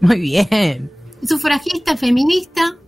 Muy bien. Sufragista, feminista,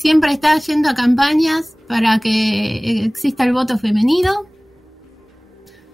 siempre está yendo a campañas para que exista el voto femenino.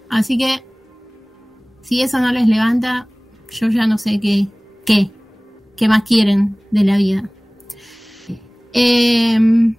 Así que, si eso no les levanta, yo ya no sé qué, qué, qué más quieren de la vida. Eh,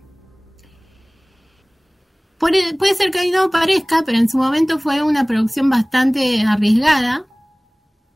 puede, puede ser que hoy no parezca, pero en su momento fue una producción bastante arriesgada,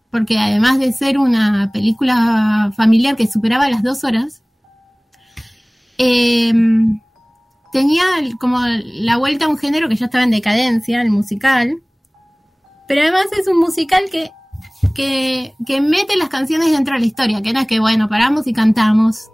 porque además de ser una película familiar que superaba las dos horas, eh, tenía como la vuelta a un género que ya estaba en decadencia, el musical, pero además es un musical que, que, que mete las canciones dentro de la historia, que no es que, bueno, paramos y cantamos.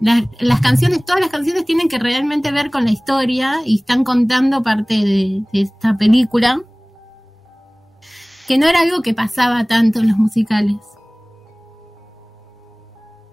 Las, las canciones, todas las canciones tienen que realmente ver con la historia y están contando parte de esta película, que no era algo que pasaba tanto en los musicales.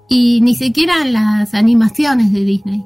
Y ni siquiera en las animaciones de Disney.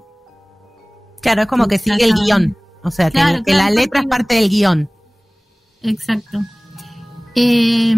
Claro, es como que sigue el guion. O sea, que, Claro, que claro, la letra es parte del guion. Exacto. Eh,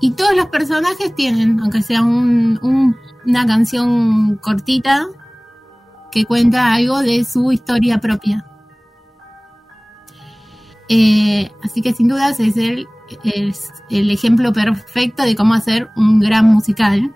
y todos los personajes tienen, aunque sea un- un- una canción cortita, que cuenta algo de su historia propia. Eh, así que sin dudas es el, es el ejemplo perfecto de cómo hacer un gran musical.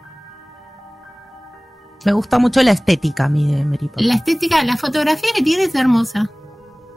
Me gusta mucho la estética a mí de Mary Poppins. La estética, la fotografía que tiene es hermosa.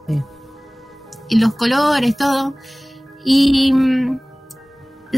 Sí. Y los colores, todo. Y mm,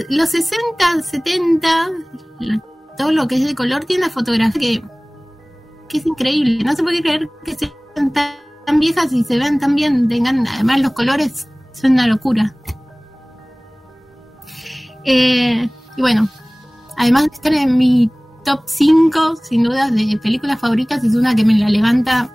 los 60, 70, la- todo lo que es de color tiene una fotografía que, que es increíble. No se puede creer que sean tan tan viejas y se ven tan bien, tengan, además los colores son una locura. Eh, y bueno, además de estar en mi top 5, sin duda, de películas favoritas, es una que me la levanta,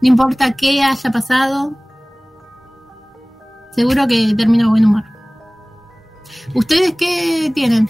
no importa qué haya pasado, seguro que termino buen humor. ¿Ustedes qué tienen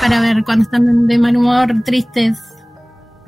para ver cuando están de mal humor, tristes?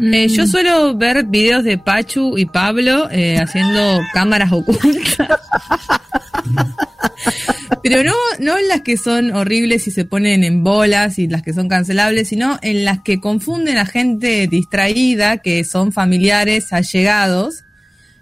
Eh, yo suelo ver videos de Pachu y Pablo eh, haciendo cámaras ocultas. Pero no, no en las que son horribles y se ponen en bolas y las que son cancelables, sino en las que confunden a gente distraída, que son familiares allegados,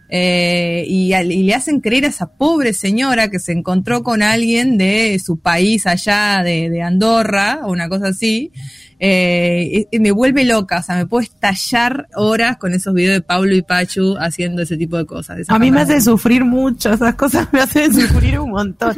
eh, y, y le hacen creer a esa pobre señora que se encontró con alguien de su país allá, de, de Andorra, o una cosa así, eh, y- y me vuelve loca, o sea, me puedo estallar horas con esos videos de Pablo y Pachu haciendo ese tipo de cosas. A mí me hace sufrir mucho, esas cosas me hacen sufrir un montón.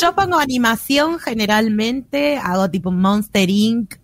Yo pongo animación generalmente, hago tipo Monster Inc.,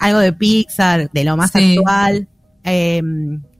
algo de Pixar, de lo más Sí. actual. Eh,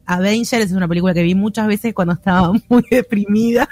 Avengers es una película que vi muchas veces cuando estaba muy deprimida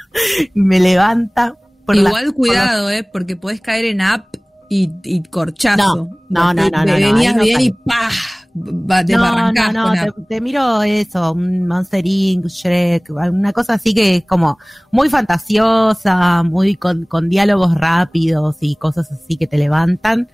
y me levanta. por la- Igual por cuidado, eh, porque podés caer en app y, y corchazo. No, no, no, no, no, no, Venías no bien y ¡pah! Va, No, no, no, te, te miro eso, un Monster Inc., Shrek, una cosa así que es como muy fantasiosa, muy con, con diálogos rápidos y cosas así que te levantan.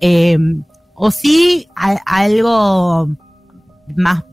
Eh, o sí, a- algo más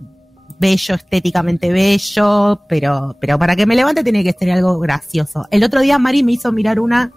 bello, estéticamente bello, pero, pero para que me levante tiene que ser algo gracioso. El otro día Mari me hizo mirar una,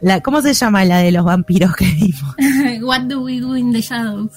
la, ¿cómo se llama la de los vampiros que vimos? What do we do in the shadows?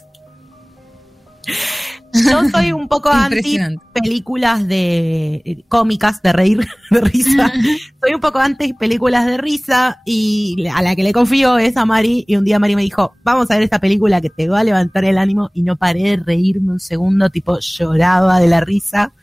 Yo soy un poco anti películas de eh, cómicas de reír, de risa. soy un poco anti películas de risa y a la que le confío es a Mari y un día Mari me dijo, vamos a ver esta película que te va a levantar el ánimo y no paré de reírme un segundo, tipo lloraba de la risa.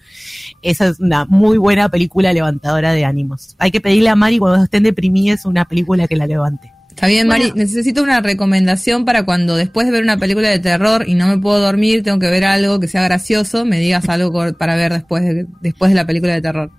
Esa es una muy buena película levantadora de ánimos. Hay que pedirle a Mari cuando estén deprimidas una película que la levante. Está bien, Mari. Bueno. Necesito una recomendación para cuando después de ver una película de terror y no me puedo dormir, tengo que ver algo que sea gracioso, me digas algo para ver después de, después de la película de terror.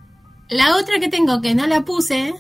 La otra que tengo que no la puse,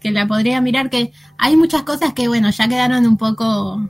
que la podría mirar, que hay muchas cosas que, bueno, ya quedaron un poco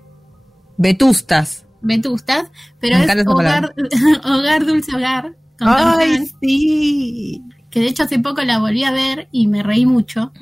Vetustas. vetustas, pero Me es hogar, hogar, Dulce Hogar. Con Tom ¡Ay, Hanks, sí! que de hecho hace poco la volví a ver y me reí mucho.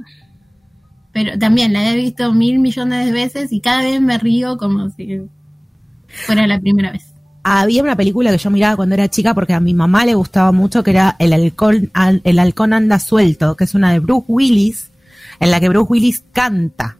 Pero también la he visto mil millones de veces y cada vez me río como si fuera la primera vez. Había una película que yo miraba cuando era chica porque a mi mamá le gustaba mucho, que era El halcón, el halcón anda suelto, que es una de Bruce Willis, en la que Bruce Willis canta.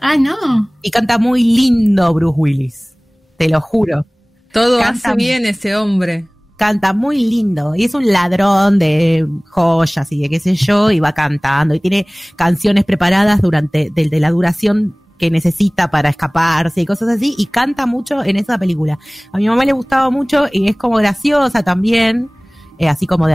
Ah, no. Y canta muy lindo Bruce Willis, te lo juro. Todo Canta- hace bien ese hombre. Canta muy lindo. Y es un ladrón de joyas y de qué sé yo, y va cantando. Y tiene canciones preparadas durante de, la duración que necesita para escaparse y cosas así. Y canta mucho en esa película. A mi mamá le gustaba mucho y es como graciosa también, eh, así como de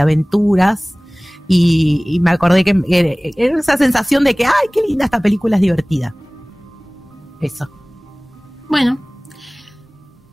aventuras. Y, me acordé que, era esa sensación de que, ay, qué linda esta película, es divertida. Eso. Bueno.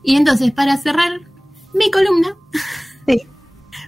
Y entonces, para cerrar mi columna,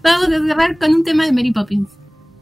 vamos a cerrar con un tema de Mary Poppins.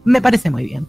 me parece muy bien.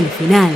Del final.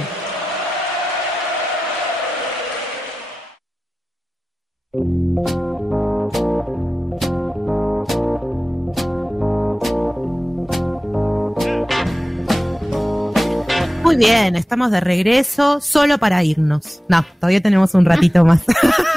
Muy bien, estamos de regreso solo para irnos. No, todavía tenemos un ratito más.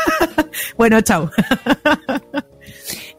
bueno, chau.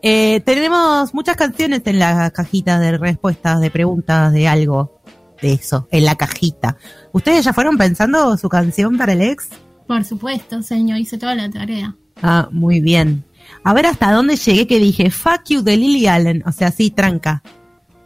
Eh, tenemos muchas canciones en la cajita de respuestas, de preguntas, de algo de eso, en la cajita. ¿Ustedes ya fueron pensando su canción para el ex? Por supuesto, señor, hice toda la tarea. Ah, muy bien. A ver hasta dónde llegué que dije, fuck you de Lily Allen. O sea, sí, tranca.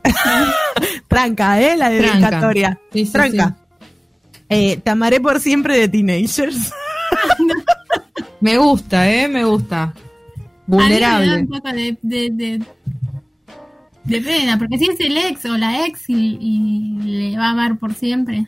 tranca, ¿eh? La Tranca. dedicatoria. Sí, sí, tranca. Eh, te amaré por siempre de Teenagers. Me gusta, ¿eh? Me gusta. Mí me da Vulnerable. un poco de, de, de, de pena, porque si es el ex o la ex y, y le va a amar por siempre.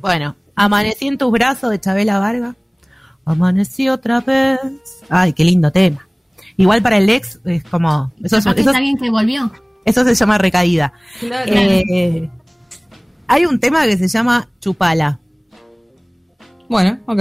Bueno, Amanecí en tus brazos de Chabela Varga. Amanecí otra vez. Ay, qué lindo tema. Igual para el ex es como. Eso, es- eso- es alguien que volvió. eso se llama recaída. Claro. Eh, hay un tema que se llama Chupala. Bueno, ok.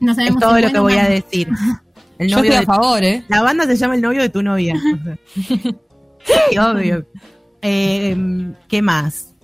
No Es sabemos todo si lo que voy a decir. El Yo novio estoy a de- favor, ¿eh? La banda se llama El novio de tu novia. Sí, obvio. Eh, ¿Qué más?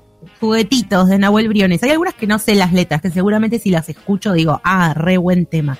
Juguetitos de Nahuel Briones. Hay algunas que no sé las letras, que seguramente si las escucho digo, ah, re buen tema.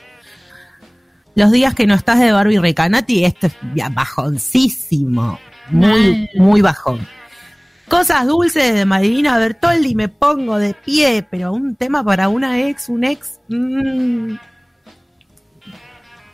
Los días que no estás de Barbie Recanati, esto es bajoncísimo. Muy, muy bajón. Cosas dulces de Marina Bertoldi, me pongo de pie, pero un tema para una ex, un ex. mm.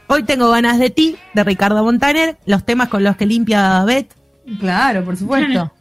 Hoy tengo ganas de ti, de Ricardo Montaner, los temas con los que limpia Bet, Claro, por supuesto.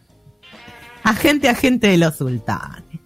agente, agente de los sultanes.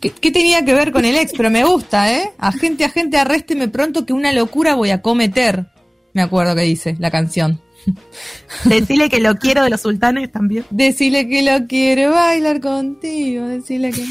¿Qué, qué tenía que ver con el ex? Pero me gusta, ¿eh? Agente, agente, arrésteme pronto que una locura voy a cometer. Me acuerdo que dice la canción. Decirle que lo quiero de los sultanes también. Decirle que lo quiero bailar contigo. Decirle que.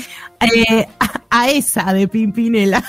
Eh, a, a esa de Pimpinela.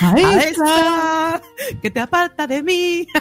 A A esa que te aparta de mí.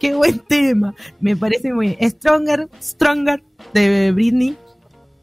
Qué buen tema. Me parece muy Stronger, Stronger de Britney.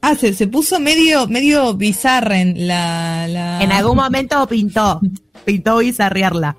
Ah, se, se puso medio, medio bizarra en la, la... En algún momento pintó, pintó bizarrearla.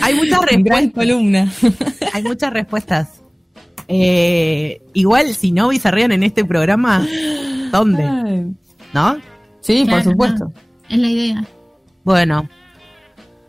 Hay muchas Gran respuestas. columna. Hay muchas respuestas. Eh, igual, si no bizarrean en este programa, ¿dónde? Ay. ¿No? Sí, por supuesto. no, es la idea. Bueno,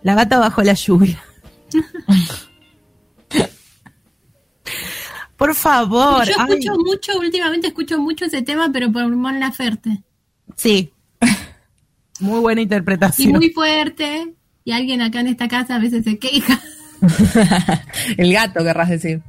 la gata bajo la lluvia. Por favor. Yo ay, escucho mucho, últimamente escucho mucho ese tema, pero por Mon Laferte. sí. Muy buena Y interpretación. muy fuerte. Y alguien acá en esta casa a veces se queja. El gato, querrás decir.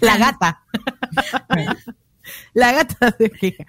La gata. la gata se queja.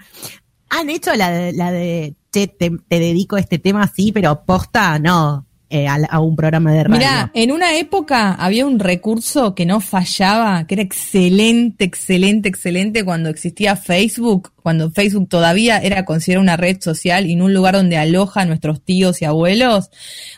Han hecho la de, la de che, te, te dedico este tema así, pero posta, no, eh, a, a un programa de radio. Mira, en una época había un recurso que no fallaba, que era excelente, excelente, excelente cuando existía Facebook, cuando Facebook todavía era considerada una red social y no un lugar donde aloja a nuestros tíos y abuelos.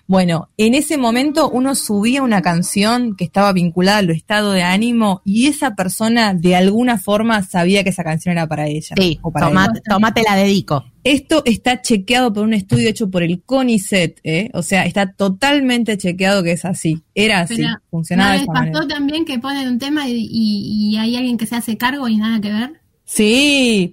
Bueno, en ese momento uno subía una canción que estaba vinculada al estado de ánimo y esa persona de alguna forma sabía que esa canción era para ella. sí, o para él. tomate, tomate la dedico. Esto está chequeado por un estudio hecho por el CONICET, ¿eh? O sea, está totalmente chequeado que es así. Era así, Pero, funcionaba ¿no de les esa pasó manera. también que ponen un tema y, y- y hay alguien que se hace cargo y nada que ver? Sí,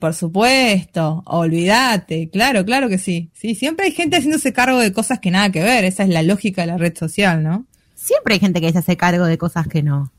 por supuesto. Olvídate, claro, claro que sí. Sí, siempre hay gente haciéndose cargo de cosas que nada que ver. Esa es la lógica de la red social, ¿no? Siempre hay gente que se hace cargo de cosas que no.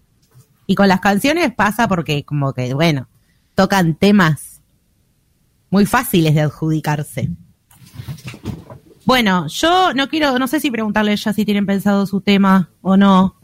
Y con las canciones pasa porque como que, bueno, tocan temas muy fáciles de adjudicarse. Bueno, yo no quiero, no sé si preguntarle ya si tienen pensado su tema o no.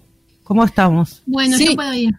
¿Cómo estamos? Bueno, yo puedo ir.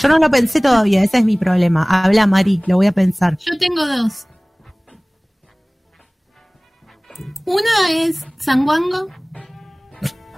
Yo no lo pensé todavía, ese es mi problema. Habla, Mari, lo voy a pensar. Yo tengo dos. Uno es Sanguango.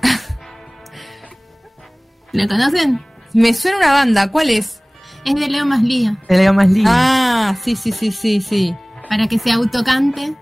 ¿Lo conocen? Me suena una banda, ¿cuál es? Es de Leo Maslía. De Leo Maslía. Ah, sí, sí, sí, sí, sí. Para que se autocante.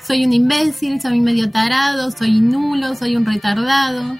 Soy un imbécil, soy medio tarado, soy nulo, soy un retardado.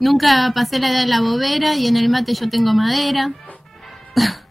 Nunca pasé la edad de la bobera y en el mate yo tengo madera.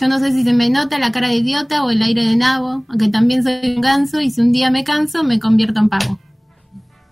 Yo no sé si se me nota la cara de idiota o el aire de nabo, aunque también soy un ganso y si un día me canso me convierto en pavo.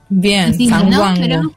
Bien, Es simple, ¿no? Pero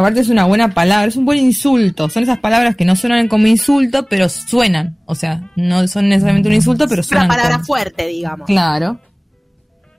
Aparte es una buena palabra, es un buen insulto. Son esas palabras que no suenan como insulto, pero suenan. O sea, no son necesariamente un insulto, pero Es una suenan. palabra como- fuerte, digamos. Claro.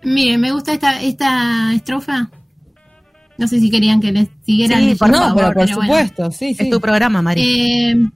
Mire, me gusta esta, esta estrofa. No sé si querían que les siguieran. Sí, por pero por supuesto, sí, sí. Es tu programa, Mari. Eh,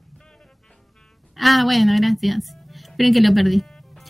ah, bueno, gracias. Esperen que lo perdí.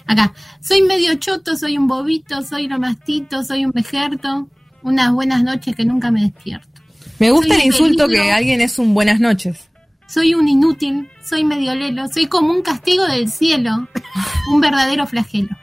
Acá. Soy medio choto, soy un bobito, soy lo mastito, soy un vejerto. Unas buenas noches que nunca me despierto. Me gusta Soy el insulto que alguien es un buenas noches. Soy un inútil, soy medio lelo, soy como un castigo del cielo, un verdadero flagelo.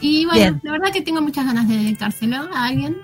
Y bueno, Bien. la verdad que tengo muchas ganas de dedicárselo a alguien.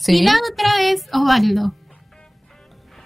Sí. Y la otra es Osvaldo.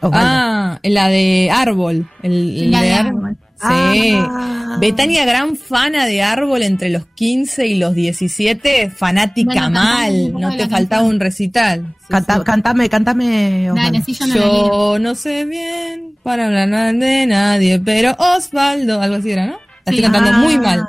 Osvaldo. Ah, la de Árbol. El, el La de Árbol. Sí. Ah. Betania, gran fana de Árbol entre los 15 y los 17, fanática Bueno, un mal. No te faltaba canción. un recital. Sí, Canta- sí. Cantame, cantame. Dale, yo no. Yo no sé bien para hablar mal de nadie, pero Osvaldo, algo así era, ¿no? La estoy Sí. cantando Ah. muy mal.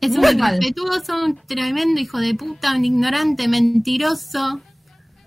Es un Muy mal. irrespetuoso, un tremendo hijo de puta, un ignorante, mentiroso,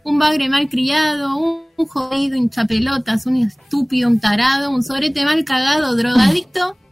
un bagre mal criado, un, un jodido, hinchapelotas, un estúpido, un tarado, un sobrete mal cagado, drogadicto.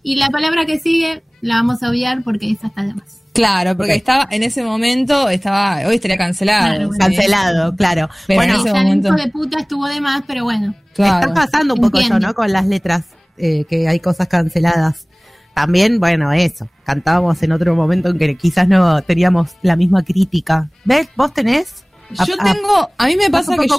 Y la palabra que sigue la vamos a obviar porque esa está de más. Claro, porque estaba en ese momento, estaba, hoy estaría cancelado. Claro, ¿sí? Cancelado, claro. Pero bueno, en ese momento. de puta estuvo de más, pero bueno. Claro. está pasando un poco eso. ¿no? Con las letras, eh, que hay cosas canceladas. También, bueno, eso. Cantábamos en otro momento en que quizás no teníamos la misma crítica. ¿Ves? ¿Vos tenés? Yo A- a- tengo, a mí me ¿Estás pasa un que poco yo-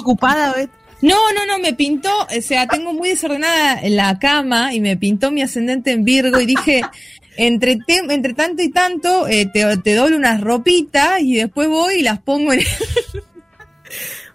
ocupada, Bet? No, no, no, me pintó, o sea, tengo muy desordenada la cama y me pintó mi ascendente en Virgo y dije, entre, te- entre tanto y tanto, eh, te, te doy unas ropitas y después voy y las pongo en,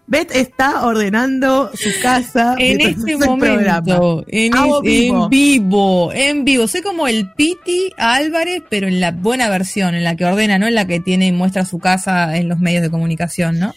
Bet está ordenando su casa en este momento, en, es- vivo. en vivo, en vivo. Soy como el Piti Álvarez, pero en la buena versión, en la que ordena, no en la que tiene y muestra su casa en los medios de comunicación, ¿no?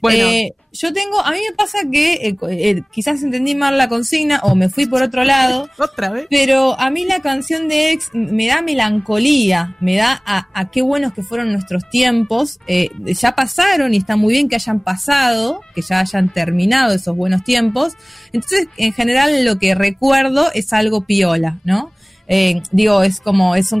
Bueno. Eh, yo tengo, a mí me pasa que eh, eh, quizás entendí mal la consigna o me fui por otro lado, ¿Otra vez? pero a mí la canción de ex me da melancolía, me da a, a qué buenos que fueron nuestros tiempos. Eh, ya pasaron y está muy bien que hayan pasado, que ya hayan terminado esos buenos tiempos. Entonces, en general, lo que recuerdo es algo piola, ¿no? Eh, digo, es como, son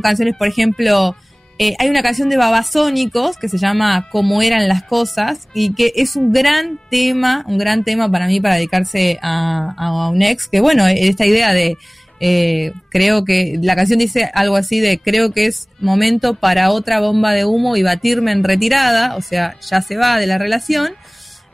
canciones, por ejemplo, eh, hay una canción de Babasónicos que se llama Cómo eran las cosas y que es un gran tema, un gran tema para mí para dedicarse a, a un ex, que bueno, esta idea de, eh, creo que la canción dice algo así de, creo que es momento para otra bomba de humo y batirme en retirada, o sea, ya se va de la relación.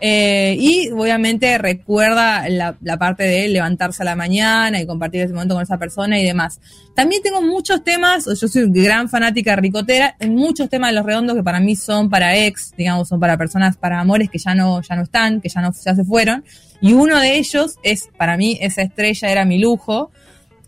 Eh, y obviamente recuerda la, parte de levantarse a la mañana y compartir ese momento con esa persona y demás. También tengo muchos temas, yo soy gran fanática ricotera, muchos temas de los redondos que para mí son para ex, digamos, son para personas, para amores que ya no, ya no están, que ya no, se fueron. Y uno de ellos es, para mí, esa estrella era mi lujo,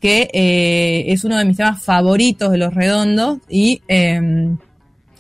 que eh, es uno de mis temas favoritos de los redondos y eh,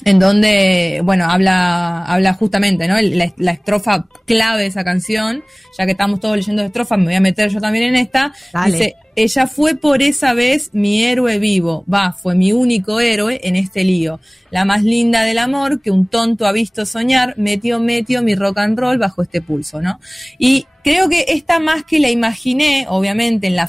en donde, bueno, habla, habla justamente, ¿no? El- La, la estrofa clave de esa canción, ya que estamos todos leyendo estrofas, me voy a meter yo también en esta. Dale. Dice, ella fue por esa vez mi héroe vivo, va, fue mi único héroe en este lío. La más linda del amor que un tonto ha visto soñar, metió, metió mi rock and roll bajo este pulso, ¿no? Y creo que esta más que la imaginé, obviamente, en la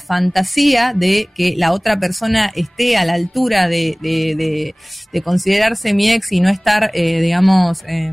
fantasía de que la otra persona esté a la altura de, de, de, de considerarse mi ex y no estar, eh, digamos, eh,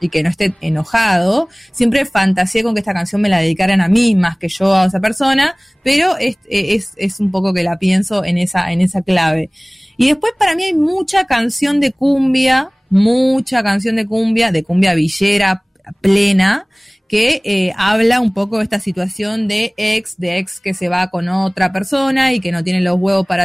y que no esté enojado, siempre fantaseé con que esta canción me la dedicaran a mí más que yo a esa persona, pero es, es, es un poco que la pienso en esa, en esa clave. Y después para mí hay mucha canción de cumbia, mucha canción de cumbia, de cumbia villera plena, que eh, habla un poco de esta situación de ex, de ex que se va con otra persona y que no tiene los huevos para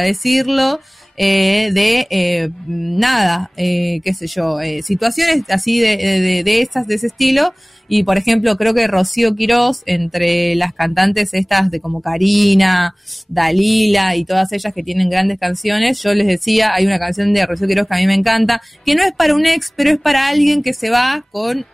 decirlo, eh, de eh, nada, eh, qué sé yo, eh, situaciones así de, de, de estas, de ese estilo. Y por ejemplo, creo que Rocío Quirós, entre las cantantes estas de como Karina, Dalila y todas ellas que tienen grandes canciones, yo les decía, hay una canción de Rocío Quirós que a mí me encanta, que no es para un ex, pero es para alguien que se va con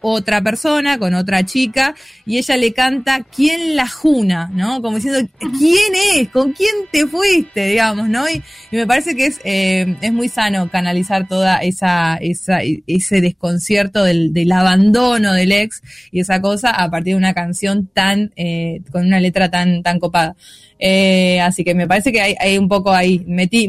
otra persona, con otra chica, y ella le canta ¿Quién la juna? ¿no? Como diciendo, ¿quién es? ¿Con quién te fuiste? digamos, ¿no? Y, y me parece que es, eh, es muy sano canalizar toda esa, esa ese desconcierto del, del, abandono del ex y esa cosa a partir de una canción tan, eh, con una letra tan, tan copada. Eh, así que me parece que hay, hay un poco ahí, metí,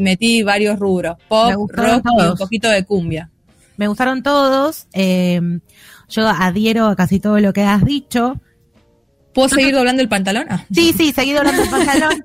metí varios rubros, pop, rock todos. y un poquito de cumbia. Me gustaron todos. Eh, yo adhiero a casi todo lo que has dicho. ¿Puedo seguir doblando el pantalón? Ah. Sí, sí, seguí doblando el pantalón.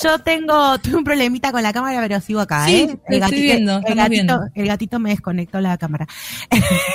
Yo tengo, tuve un problemita con la cámara, pero sigo acá, sí, ¿eh? El gatito, viendo, el, gatito, viendo. el gatito me desconectó la cámara.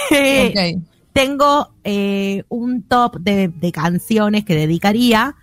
okay. Tengo eh, un top de, de, canciones que dedicaría.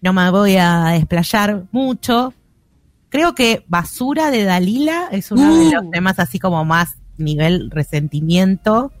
No me voy a desplayar mucho. Creo que Basura de Dalila es uno uh. de los temas así como más nivel resentimiento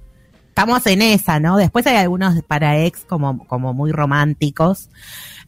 estamos en esa, ¿no? Después hay algunos para ex como, como muy románticos.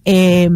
Eh,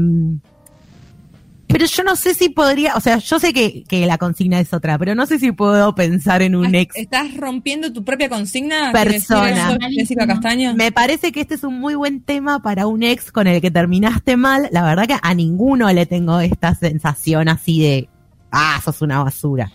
pero yo no sé si podría, o sea, yo sé que, que, la consigna es otra, pero no sé si puedo pensar en un ex. ¿Estás rompiendo tu propia consigna? Persona. Castaño? Me parece que este es un muy buen tema para un ex con el que terminaste mal. La verdad que a ninguno le tengo esta sensación así de, ah, sos una basura.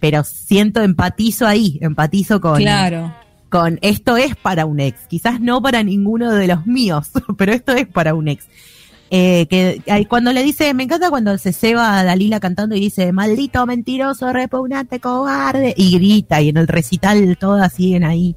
Pero siento, empatizo ahí, empatizo con, claro con esto es para un ex, quizás no para ninguno de los míos, pero esto es para un ex. Eh, que cuando le dice, me encanta cuando se ceba a Dalila cantando y dice, maldito, mentiroso, repugnante, cobarde, y grita, y en el recital todas siguen ahí.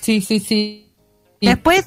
Sí, sí, sí. Después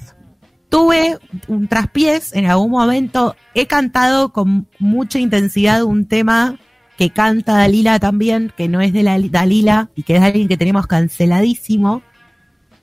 tuve un traspiés, en algún momento he cantado con mucha intensidad un tema que canta Dalila también, que no es de la Dalila y que es alguien que tenemos canceladísimo,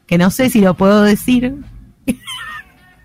que no sé si lo puedo decir.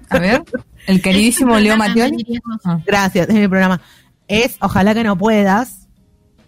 A ver, el queridísimo Leo Mattioli. Ah. Gracias, es mi programa. Es Ojalá que no puedas.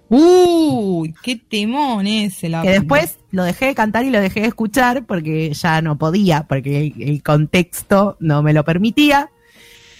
Uy, qué temón ese. La que después lo dejé de cantar y lo dejé de escuchar porque ya no podía, porque el, el contexto no me lo permitía.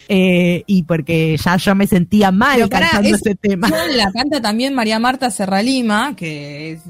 Eh, y porque ya yo me sentía mal Pero cantando para, ese tema. La canta también María Marta Serralima, que es,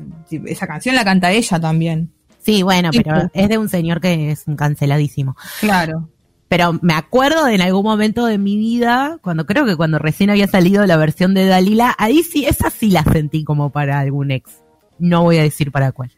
esa canción la canta ella también. Sí, bueno, pero es de un señor que es un canceladísimo. Claro. Pero me acuerdo de en algún momento de mi vida, cuando creo que cuando recién había salido la versión de Dalila, ahí sí, esa sí la sentí como para algún ex. No voy a decir para cuál.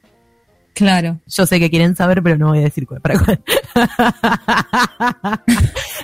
Claro. Yo sé que quieren saber, pero no voy a decir cuál, para cuál.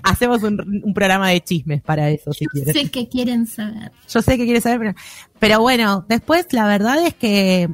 Hacemos un, un, programa de chismes para eso, si Yo quieres. sé que quieren saber. Yo sé que quieren saber, pero, pero bueno, después la verdad es que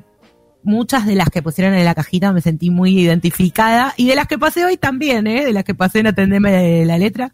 muchas de las que pusieron en la cajita me sentí muy identificada y de las que pasé hoy también, ¿eh? De las que pasé en atenderme la letra.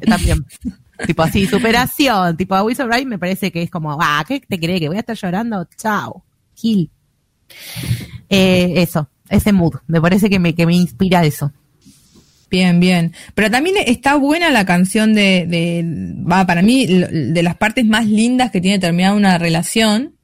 También. tipo así, superación, tipo a Wizard Right me parece que es como, ah, ¿qué te cree que voy a estar llorando? Chao. Gil. Eh, eso, ese mood, me parece que me, que me inspira eso. Bien, bien. Pero también está buena la canción de, de va, para mí, de las partes más lindas que tiene terminada una relación,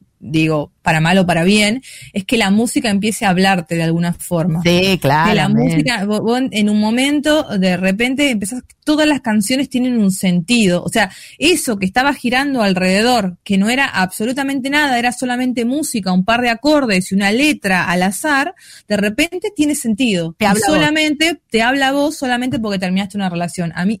digo, para mal o para bien, es que la música empiece a hablarte de alguna forma. Sí, claro. Que la música, vos, vos en un momento, de repente, empezás, todas las canciones tienen un sentido. O sea, eso que estaba girando alrededor, que no era absolutamente nada, era solamente música, un par de acordes y una letra al azar, de repente tiene sentido. Te habla solamente, vos. te habla vos solamente porque terminaste una relación. A mí,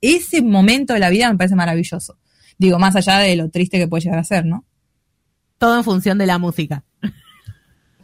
ese momento de la vida me parece maravilloso. Digo, más allá de lo triste que puede llegar a ser, ¿no? Todo en función de la música.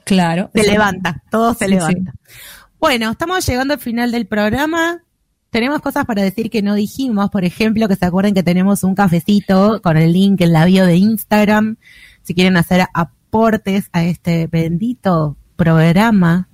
Claro. Se levanta, todo se sí, levanta. Sí. Bueno, estamos llegando al final del programa. Tenemos cosas para decir que no dijimos, por ejemplo, que se acuerden que tenemos un cafecito con el link en la bio de Instagram. Si quieren hacer aportes a este bendito programa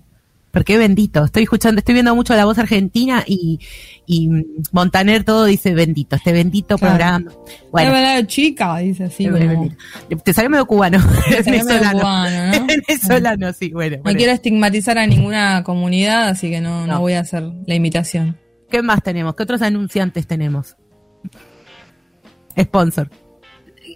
Porque bendito. Estoy escuchando, estoy viendo mucho la voz argentina y, y Montaner todo dice bendito, este bendito Claro. programa. Bueno, Bueno, chica, dice así. Bueno, como- te salió medio cubano. Te salió medio Venezolano. cubano, ¿no? Venezolano, sí, bueno. No bueno. quiero estigmatizar a ninguna comunidad, así que no, no. No. voy a hacer la imitación. ¿Qué más tenemos? ¿Qué otros anunciantes tenemos? Sponsor.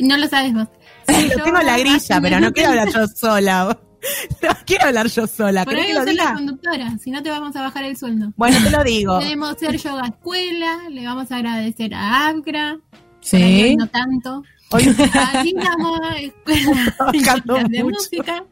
No lo sabes vos. Sí, Yo- tengo en la grilla, pero no quiero hablar yo sola. No quiero hablar yo sola. Por ¿Querés ahí sos la conductora, si no te vamos a bajar el sueldo. Bueno, te lo digo. Tenemos Ser Yoga Escuela, le vamos a agradecer a Abgra, Sí. no tanto, Hoy a Dinamo Escuela de mucho. Música,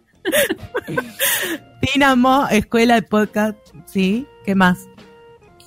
Dinamo, Escuela de Podcast, sí. ¿Qué más?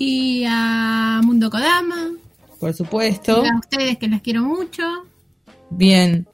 y a Mundo Kodama, Por supuesto. y a ustedes que las quiero mucho, Bien.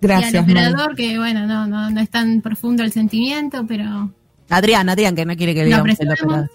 Y Gracias, al Mari. operador que bueno, no, no, no es tan profundo el sentimiento, pero Adrián, Adrián, que no quiere que digamos el operador.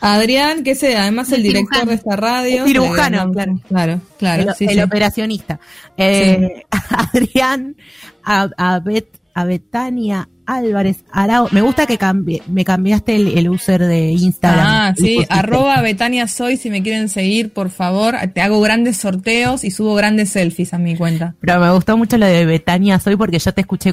Adrián, que sea además el El director cirujano. de esta radio. El cirujano, claro. Claro, claro. el, sí, el sí. operacionista. Eh, Adrián, a, a, Bet- a Betania Álvarez Arao. Me gusta que cambie, me cambiaste el, el user de Instagram. Ah, sí, arroba Betania Soy, si me quieren seguir, por favor. Te hago grandes sorteos y subo grandes selfies a mi cuenta. Pero me gustó mucho lo de Betania soy porque yo te escuché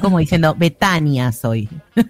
como diciendo Betania soy.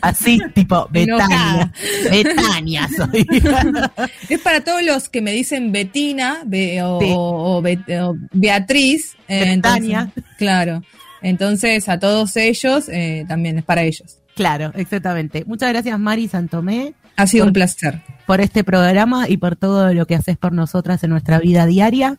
Así, tipo, Betania. Betania soy. Es para todos los que me dicen Betina Be- o, Sí. o Bet- o Beatriz. eh, Betania. entonces- claro. Entonces, a todos ellos, eh, también es para ellos. claro, exactamente. Muchas gracias, Mari Santomé, Ha sido Por- un placer. por este programa y por todo lo que haces por nosotras en nuestra vida diaria.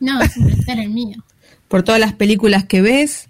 no, es un placer el mío. Por todas las películas que ves.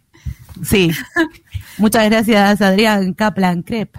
Sí. Muchas gracias, Adrián Kaplan Crep,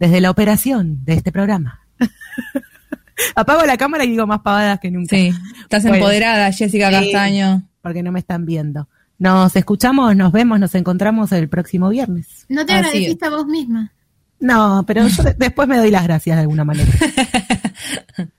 desde la operación de este programa. Apago la cámara y digo más pavadas que nunca. Sí, estás Bueno. empoderada, Jessica Sí. Castaño. Porque no me están viendo. Nos escuchamos, nos vemos, nos encontramos el próximo viernes. No te Así agradeciste a vos misma. No, pero yo de- después me doy las gracias de alguna manera.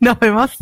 Nos vemos.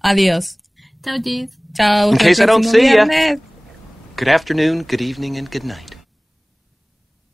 Adiós. Chau, chis. Chao. In case I don't próximo see ya. Good afternoon, good evening, and good night.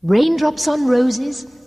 Raindrops on roses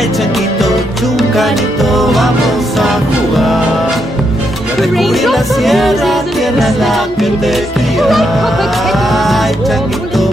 Ay, changuito, chunganito, vamos a jugar. Y a descubrir la sierra, tierra es la que te guía. Ay, changuito,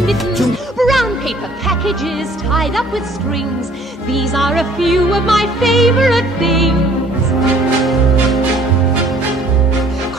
Brown paper packages tied up with strings. These are a few of my favorite things.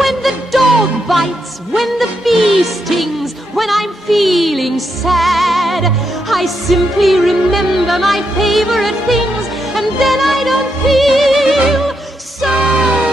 When the dog bites, when the bee stings, when I'm feeling sad, I simply remember my favorite things, and then I don't feel so